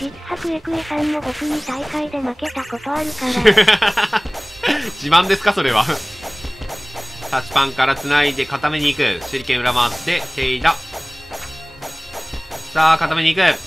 実白エクエさんも僕に大会で負けたことあるから。自慢ですかそれはタッチパンから繋いで固めに行く。手裏剣裏回ってテイダさあ固めに行く。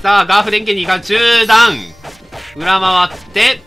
さあガーフ連携に行かん。中段。裏回って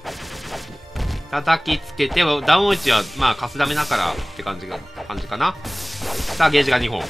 叩きつけてダウン落ちはまあカスダメだからって感じが感じかな。さあゲージが2本。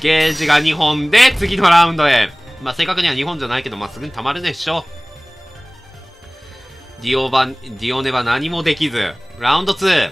ゲージが2本で次のラウンドへ。まあ正確には2本じゃないけどまあすぐに溜まるでしょう。ディオバ、ディオネは何もできず。ラウンド2。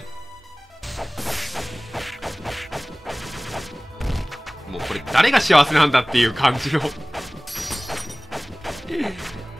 もうこれ誰が幸せなんだっていう感じの。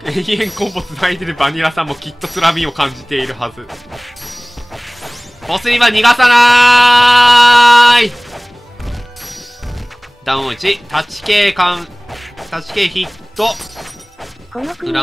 永遠コンボ繋いでるバニラさんもきっとつらみを感じているはず。ボスには逃がさないダウン1、タッチ系カン、タッチ系ヒット。この組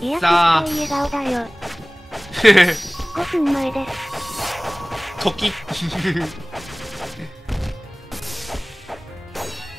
いな。いや、さあ。絶対笑顔だよ。5分前です。時。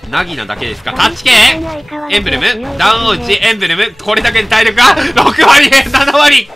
ナギなだけですか？タッチ系エンブレム？ダウン落ちエンブレム？これだけで体力が？6割7割。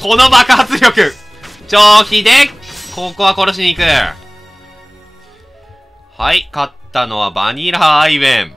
この爆発力。長飛でここは殺しに行く。はい勝ったのはバニラアイウェン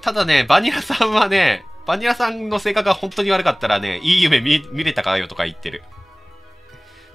ただねバニラさんはねバニラさんの性格が本当に悪かったらねいい夢見見れたかよとか言ってる。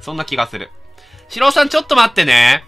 そんな気がする。シロウさんちょっと待ってね。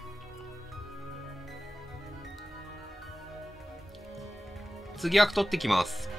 次役取ってきます。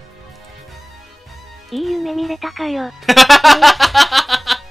いい夢見れたかよ。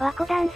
ワコダンス。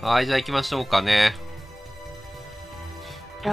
はいじゃあ行きましょうかねど。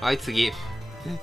はい、次。っ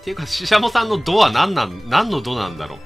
ていうか、ししゃもさんのドは何なん、何のドなんだろ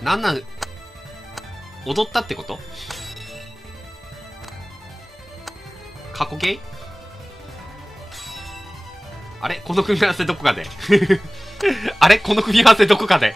う？なんなん、踊ったってこと？過去形？あれ？この組み合わせどこかで？あれこの組み合わせどこかで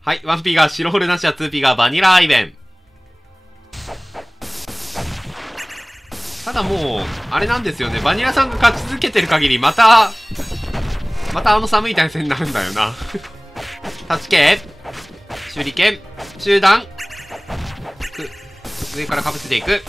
はい、1P が白ホルなしは 2P がバニラアイベン。ただもう、あれなんですよね。バニラさんが勝ち続けてる限り、また、またあの寒い対戦になるんだよな。タチケ手裏剣、中段、上からかぶせていく。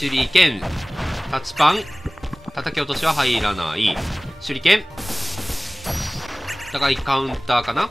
手裏剣、タッチパン、叩き落としは入らない。手裏剣、お互いカウンターかな？も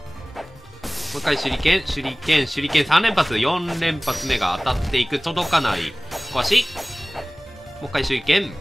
う一回手裏剣、手裏剣、手裏剣3連発、4連発目が当たっていく、届かない。壊し。もう一回手裏剣。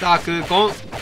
さあ、空根。し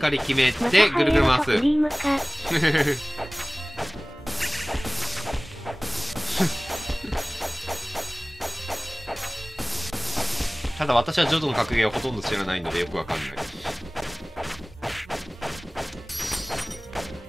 っかり決めて、ぐるぐる回す。ただ私はジョジョの格ゲーをほとんど知らないのでよくわかんない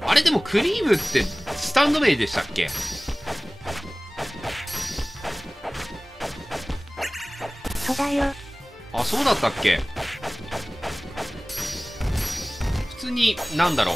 あれでもクリームってスタンド名でしたっけ？そうだよ。あそうだったっけ？通になんだろう。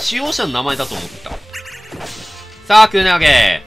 使用者の名前だと思った。さあクーナゲ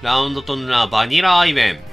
ラウンドトンナーバニラアイベン。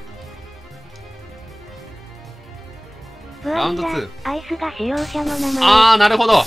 ラウンド2ラ、アイスが使用者の名前。あーなるほど。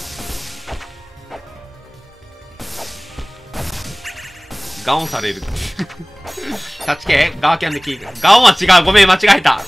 ガオンされる。タッチ系ガーキャンで聞いて。ガオンは違う。ごめん間違えた。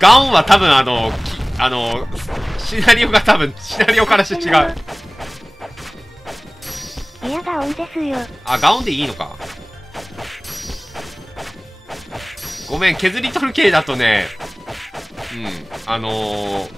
ガオンは多分あのきあのシナリオが多分シナリオからして違う。いやがオンですよ。あガオンでいいのか。ごめん削り取る系だとねうんあのー、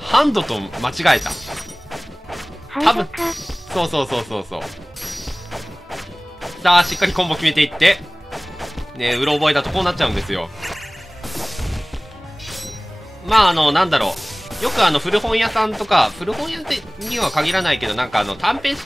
ハンドと間違えた。ハンドか。そうそうそうそうそう。さあしっかりコンボ決めていって。ねうろ覚えだとこうなっちゃうんですよ。まああのなんだろうよくあの古本屋さんとか古本屋ってには限らないけどなんかあの短編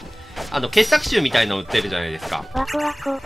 あの傑作集みたいの売ってるじゃないですか。ワクワク。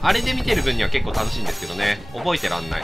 あれで見てる分には結構楽しいんですけどね。覚えてらんない。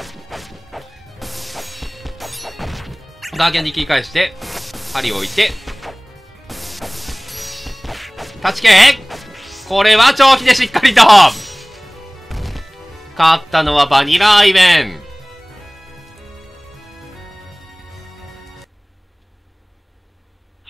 ダーキャンディ切り返して針を置いて。タチケこれは長期でしっかりと!勝ったのはバニラアイベン。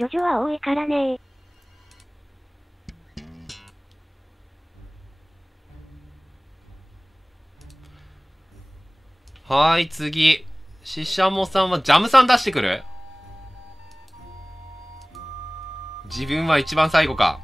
ジョジョは多いからね。はい次。ししゃもさんはジャムさん出してくる？自分は一番最後か。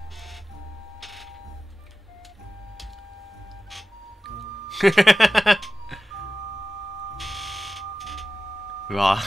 うわ。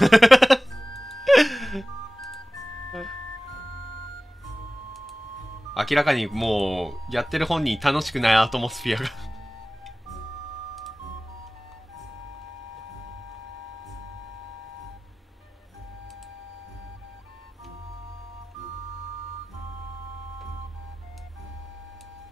明らかにもうやってる本人楽しくないアトモスフィアが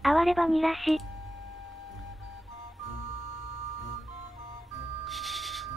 哀ればにらし。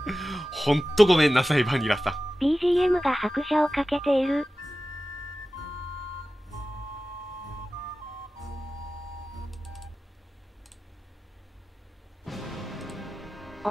ほんとごめんなさいバニラさん BGM が拍車をかけている。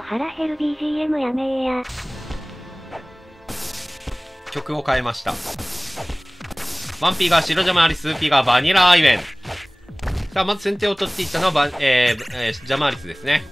腹減る BGM やめえや。曲を変えました。ワンピーが白ジャムアリス、ーピーがバニラアイベン。さあ、まず先手を取っていったのはバ、えーえージャムアリスですね。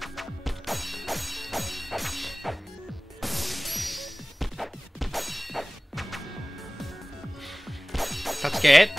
立ち系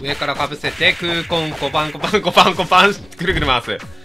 上からかぶせて、空コン、コパンコパンコパンコパン、くるくる回す。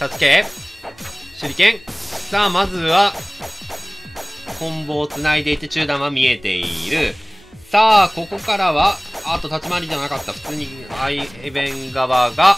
立ち系手裏剣。さあまずはコンボをつないでいて中段は見えている。さあここからはあと立ち回りじゃなかった。普通にアイエベン側が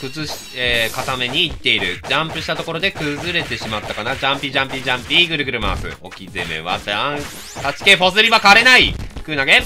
崩し、えー、固めに行っている。ジャンプしたところで崩れてしまったかな。ジャンピジャンピジャンピー、ぐるぐる回す。置き攻めは、ダン、タチ系、ポズリは枯れない。空投げ。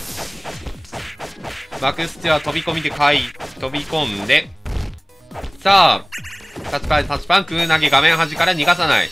バックステは飛び込みで回、飛び込んで、さあ、タッチパン、タッチパン、空投げ、画面端から逃がさない。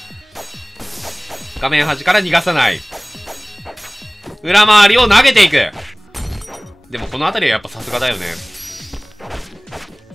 画面端から逃がさない。裏回りを投げていくでもこの辺りはやっぱさすがだよね。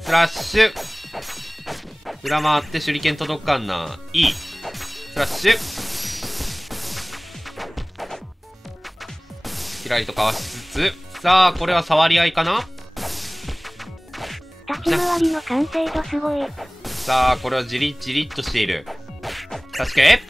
スラッシュ。裏回って手裏剣届かんな。いい。スラッシュ。ひらりとかわしつつ。さあ、これは触り合いかな立ち回りの完成度すごい。さあ、これはじりじりっとしている。立ち系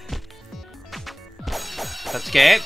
立ち系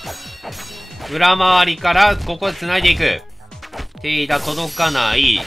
裏回りからここで繋いでいく。テイダ届かない。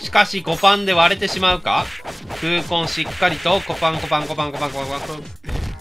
しかし5パンで割れてしまうか？空根しっかりとコパンコパンコパンコパンコパンコパン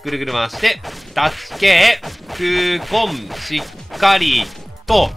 ぐるぐる回してタッチ系空根しっかりと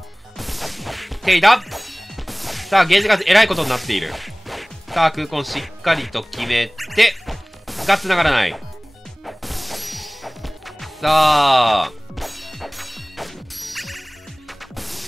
手ださあゲージがえらいことになっているさあ空根しっかりと決めてが繋がらないさあ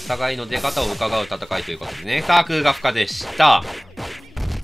互いの出方を伺う戦いということでね。さあ、空が負荷でした。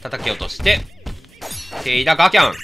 叩き落として、ケイダガキャン。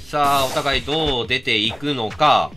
さあ、お互いどう出ていくのか。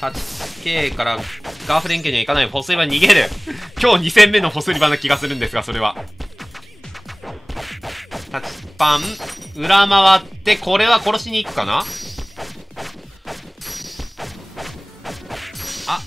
8K からガーフ連携にはいかないフォスリバ逃げる。今日2戦目のフォスリバな気がするんですが、それは。タッチパン。裏回って、これは殺しに行くかな？あ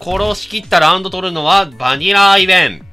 殺しきったラウンド取るのはバニラアイベン。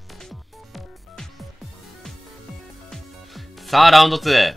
さあ、ラウンド2。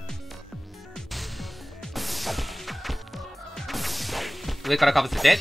上からかぶせて。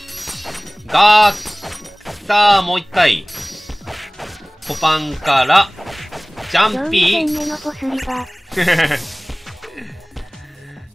ガーさあ、もう一回。コパンから、ジャンピー。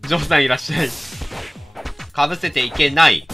ジョーさんいらっしゃい。かぶせていけない。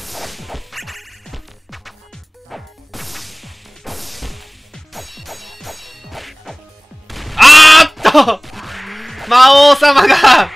魔王様が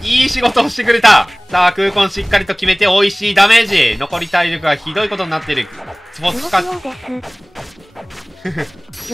いい仕事をしてくれたさあ、空根しっかりと決めて美味しいダメージ残り体力がひどいことになっている。スポスカ。ジョ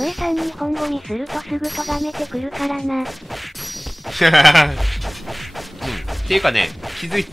エさん日本語にするとすぐとがめてくるからな。うん。っていうかね、気づい、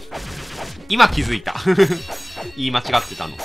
今気づいた。言い間違ってたの。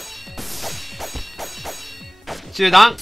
中段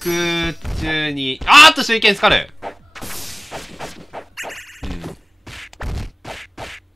空中に、あーっと手裏剣スカル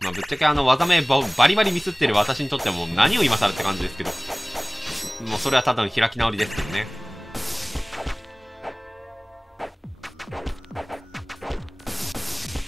まあ、ぶっちゃけあの、技名バリバリミスってる私にとってはもう何を今更って感じですけど。もうそれはただの開き直りですけどね。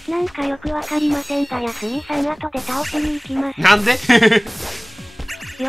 なんかよくわかりませんが、やすみさん後で倒しに行きます。なんで？よ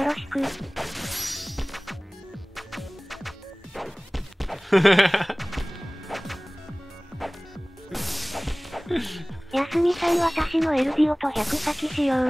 ろしく。やすみさん私のエルディオと100先しよう。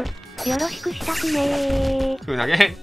よろしくしたくねー。ふ投げ。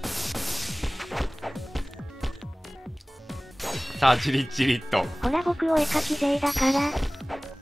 さあ、じりじりっと。ほら僕お絵描き勢だから。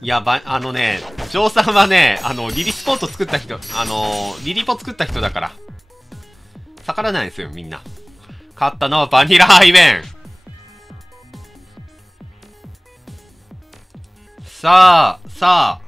いや、ば、あのね、ジョーさんはね、あの、リリスポート作った人、あのリリポ作った人だから。逆らないですよ、みんな。勝ったのはバニラハイベン。さあ、さあ、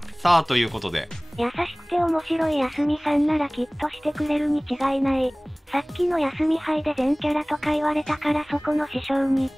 ということで。優しくて面白い休みさんならきっとしてくれるに違いない。さっきの休み杯で全キャラとか言われたからそこの師匠に。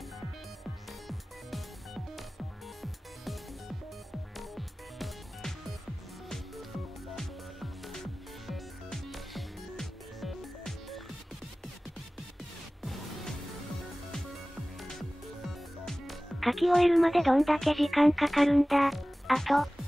書き終えるまでどんだけ時間かかるんだ。あと、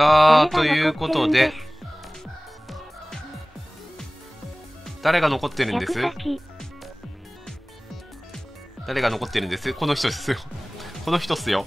さあ、ということで、誰が残ってるんです？誰が残ってるんです？この人ですよ。この人っすよ。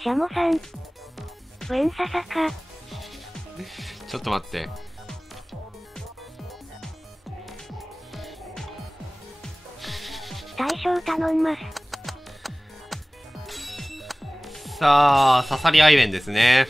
シャモさん。ウェンササカ。ちょっと待って大将頼んます。さあ刺さりアイベンですね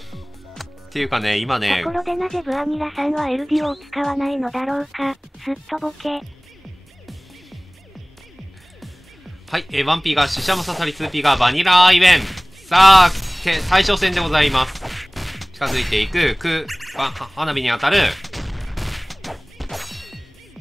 っていうかね今ねところでなぜブアニラさんは LD を使わないのだろうか。すっとぼけ。はい、えー、1P がシシャモ刺さり 2P がバニラアイベンさあけ最小戦でございます近づいていくくばは花火に当たる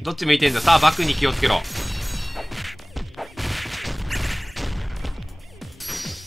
どっち向いてんだ？さあバックに気をつけろ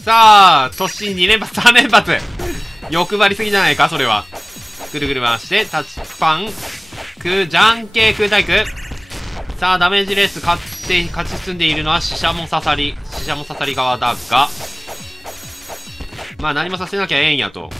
さあ突進2連発3連発。欲張りすぎじゃないかそれは。ぐるぐる回してタッチパンクジャンケー空対空さあダメージレース勝って勝ち進んでいるのは死者も刺さり死者も刺さり側だが。まあ何もさせなきゃええんやと。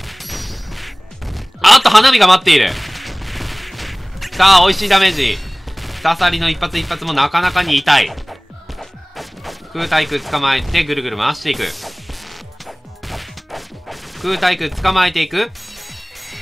あっと花火が待っている。さあ美味しいダメージ。刺さりの一発一発もなかなかに痛い。空対空捕まえてぐるぐる回していく。空対空捕まえていく。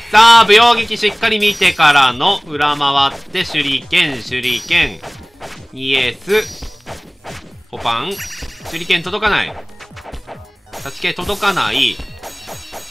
さあ、舞踊劇しっかり見てからの裏回って手裏剣、手裏剣、2エス、ポパン、手裏剣届かない。立ち系届かない。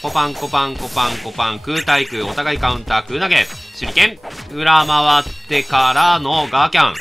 コパンコパンコパンコパン空対空お互いカウンター空投げ。手裏剣裏回ってからのガーキャン。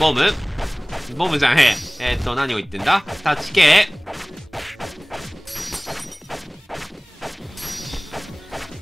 ボム。ボムじゃねえ。えー、っと何を言ってんだ？立ち系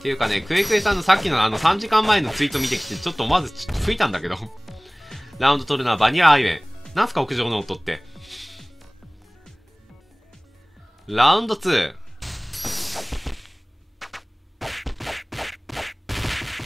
っていうかね、クエクエさんのさっきのあの3時間前のツイート見てきて、ちょっとまず吹いたんだけど。ラウンド取るのはバニラアイウェン。なんすか屋上の音って。ラウンド2。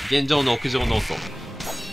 現状の屋上の音。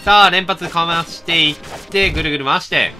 さあ、連発かましていって、ぐるぐる回して。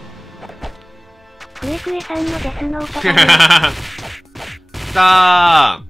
クエクエさんのデスノート さあ、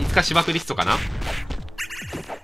いつか芝クリストかな？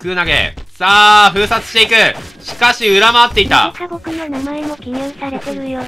空投げ。さあ、封殺していく。しかし、裏回っていた。なぜか僕の名前も記入されてるよ。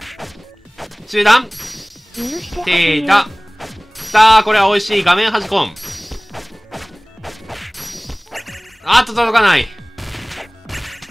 中断。ていた。さあ、これは美味しい。画面端コン。あっと、届かない。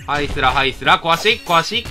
ハイスラ、ハイスラ、壊し、壊し。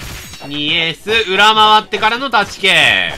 2エース、裏回ってからのタッチ系。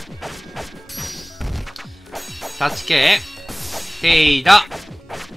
タッチ系。ていだ。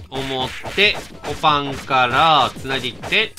思って、コパンから繋いでいって、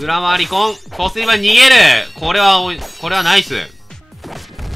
裏回りコン、コスリバ逃げるこれはお、これはナイス。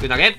空投げ。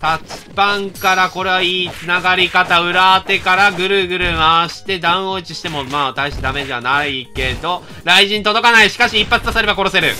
タッチパンからこれはいい繋がり方、裏当てからぐるぐる回してダウン落ちしてもまあ大してダメじゃないけど、雷神届かないしかし一発刺されば殺せる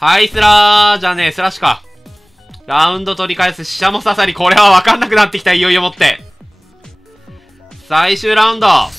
ハイスラーじゃねえ、スラッシュか。ラウンド取り返す死者も刺さり、これはわかんなくなってきた、いよいよもって。最終ラウンドあ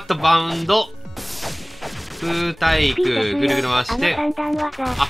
ーっと、バウンド。空対空、ぐるぐる回して。あ。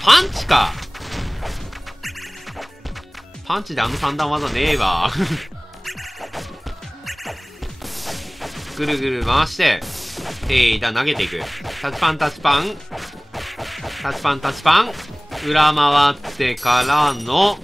パンチかパンチであの三段技ねえわ。ぐるぐる回して、えいだ、投げていく。タッチパン、タッチパン。タッチパン、タッチパン。裏回ってからの、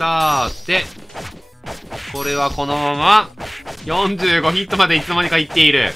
さーて、これはこのまま、45ヒットまでいつの間にかいっている。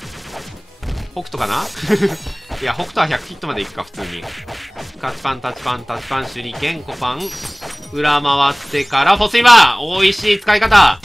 北斗かな？いや、北斗は100ヒットまでいくか、普通に。タッチパン、タッチパン、タッチパン、手裏剣、コパン。裏回ってから、フォスリバー美味しい使い方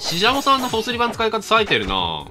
シジャモさんのフォスリバーの使い方冴えてるな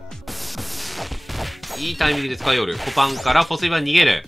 いいタイミングで使いよる。コパンからフォスリバー逃げる。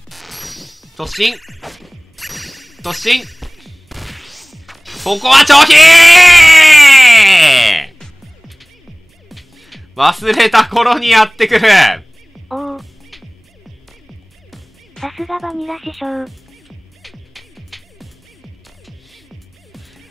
突進突進ここは長飛忘れた頃にやってくるおお。さすがバニラ師匠。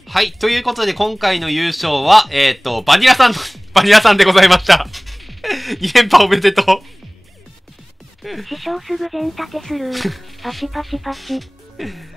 はい。ということで、今回の優勝は、えっ、ー、と、バニラさんの、バニラさんでございました。2連覇おめでとう。師匠すぐ全立てする。パチパチパチ。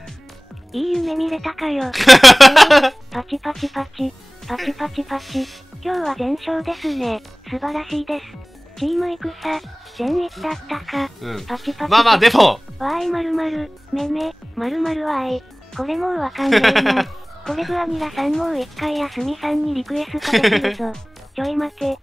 いい夢見れたかよ。パチパチパチ、パチパチパチ。今日は全勝ですね。素晴らしいです。チーム戦、全一だったか。うん。パチパチ。まあまあ、でも、わーいまるまる、めめ、まるまるわーい。これもうわかんないな。これブアニラさんもう一回休みさんにリクエストできるぞ。ちょい待て。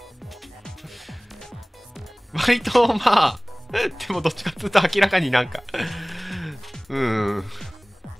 割とまあ、でもどっちかっていうと明らかになんか、うん。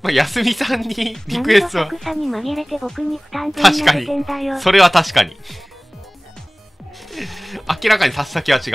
まあ、休みさんにリクエストは何、とさに紛れて僕に負担分になれてんだよ。それは確かに。明らかにさす先は違う。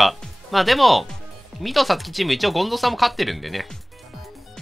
まあでも、ミトサツキチーム一応ゴンドさんも勝ってるんでね。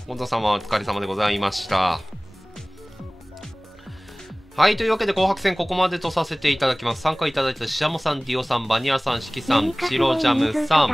ゴンドさんはお疲れ様でございました。はい、というわけで紅白戦ここまでとさせていただきます。参加いただいたシシャモさん、ディオさん、バニラさん、シキさん、チロジャムさん、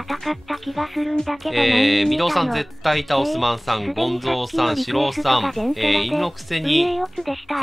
えー、何ミドウさん、絶対倒すマンさん、ゴンゾーさん、シローさん、えー、犬のくせに、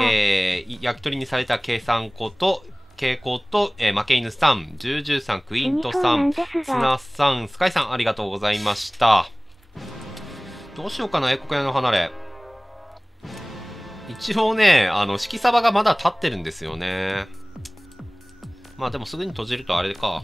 えー、焼き鳥にされた計算子と、傾向と、えー、負け犬さん、ジュージューさん、クイントさん、スがナさん、スカイさん、ありがとうございました。どうしようかな、英国屋の離れ。一応ね、あの、式サバがまだ立ってるんですよね。まあでもすぐに閉じるとあれか。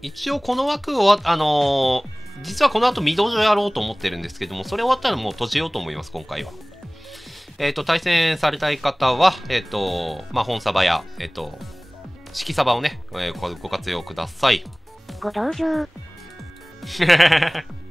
一応この枠終わ、あのー実はこの後、ミドジョやろうと思ってるんですけども、それ終わったらもう閉じようと思います、今回は。えっ、と、対戦されたい方は、えっ、と、まあ、本サバや、えっ、と、式サバをね、えご活用ください。ご登場。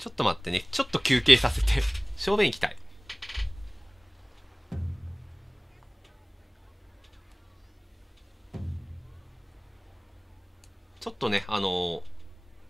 ちょっと待ってね。ちょっと休憩させて。正面行きたい。ちょっとね、あの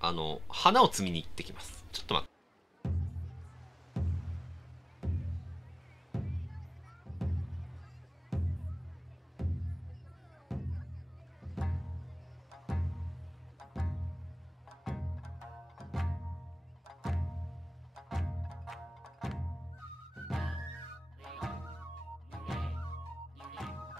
あの花を摘みに行ってきます。ちょっと待って。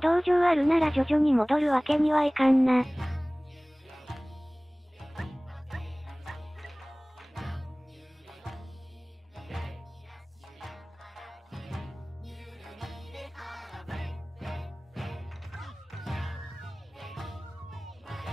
御堂城あるなら徐々に戻るわけにはいかんな。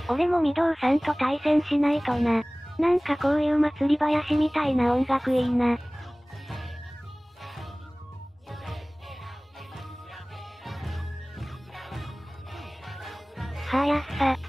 俺も御堂さんと対戦しないとな。なんかこういう祭り林みたいな音楽いいな。あやっさ。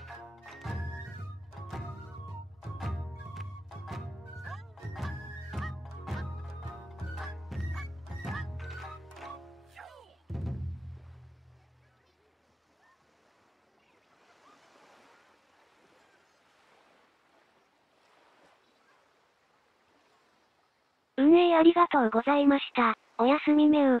運営ありがとうございました。おやすみめう。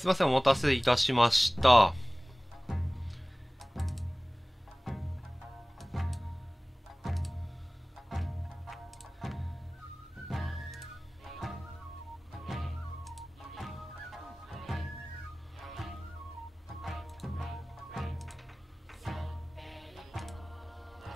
すいません、お待たせいたしました。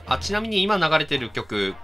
あちなみに今流れてる曲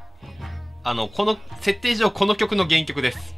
あのこの設定上この曲の原曲です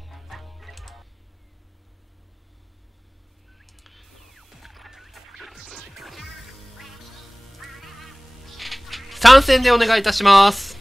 戦でお願いいたします。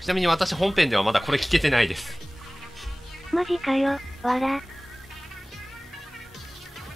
ちなみに私本編ではまだこれ聞けてないです。マジかよ、わら。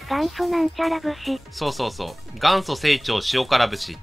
元祖なんちゃら節。そうそうそう。元祖成長塩辛節。っ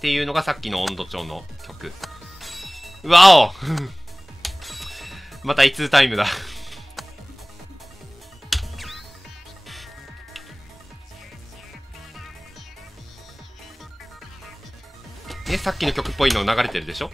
ていうのがさっきの温度調の曲。うわお。また一通タイムだえさっきの曲っぽいの流れてるでしょ？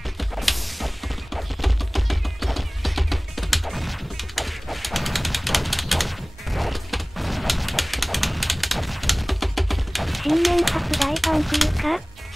新年初大パン来るか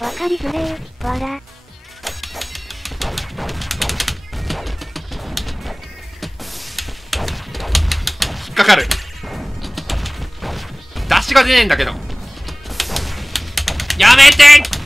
わかりづれー、わら。引っかかる。ダッシュが出ねえんだけど。やめて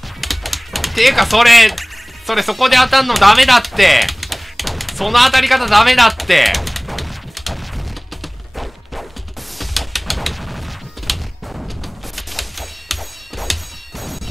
ていうかそれそれそこで当たんのダメだって。その当たり方ダメだって。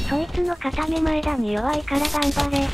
そいつの固め前だに弱いから頑張れ。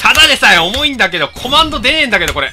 ただでさえ重いんだけどコマンド出ねえんだけどこれ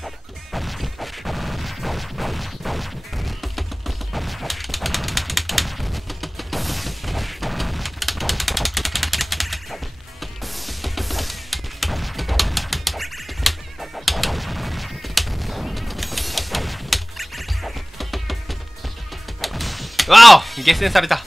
わお下船された。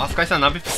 あスカイさん鍋で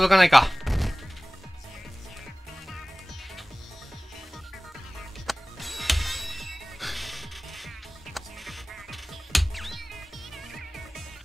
届かないか。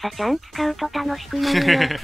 さちゃん使うと楽しくなるよ。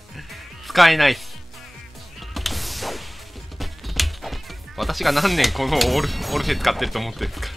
使えない。っす私が何年このオルオルフェ使ってると思ってるんですか？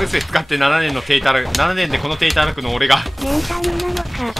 オルフェ使って7年の低たらく7年でこの低たらくの俺が年単位なのか。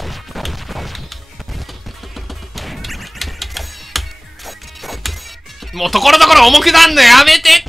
もうところどころ重くなんのやめて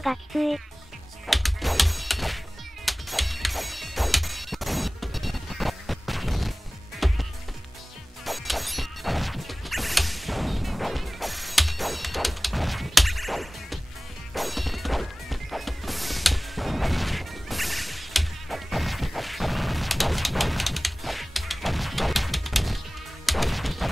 がきつい。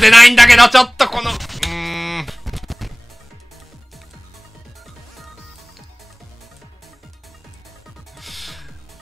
ッシュすら出ないんだけどちょっとこのうーん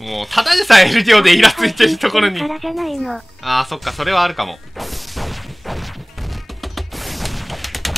もうただでさえ LDO でイラついてるところにからじゃないの。あそっかそれはあるかも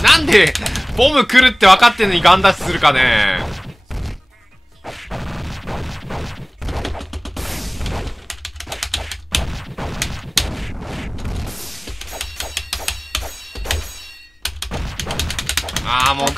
なんでボム来るって分かってんのにガンダッシュするかね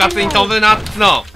ああも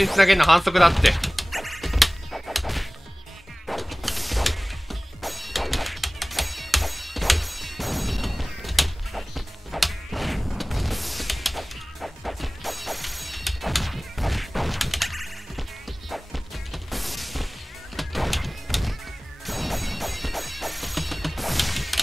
につなげるの反則だって。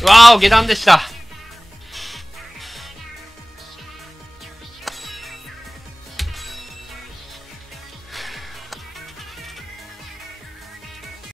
わーお下段でした。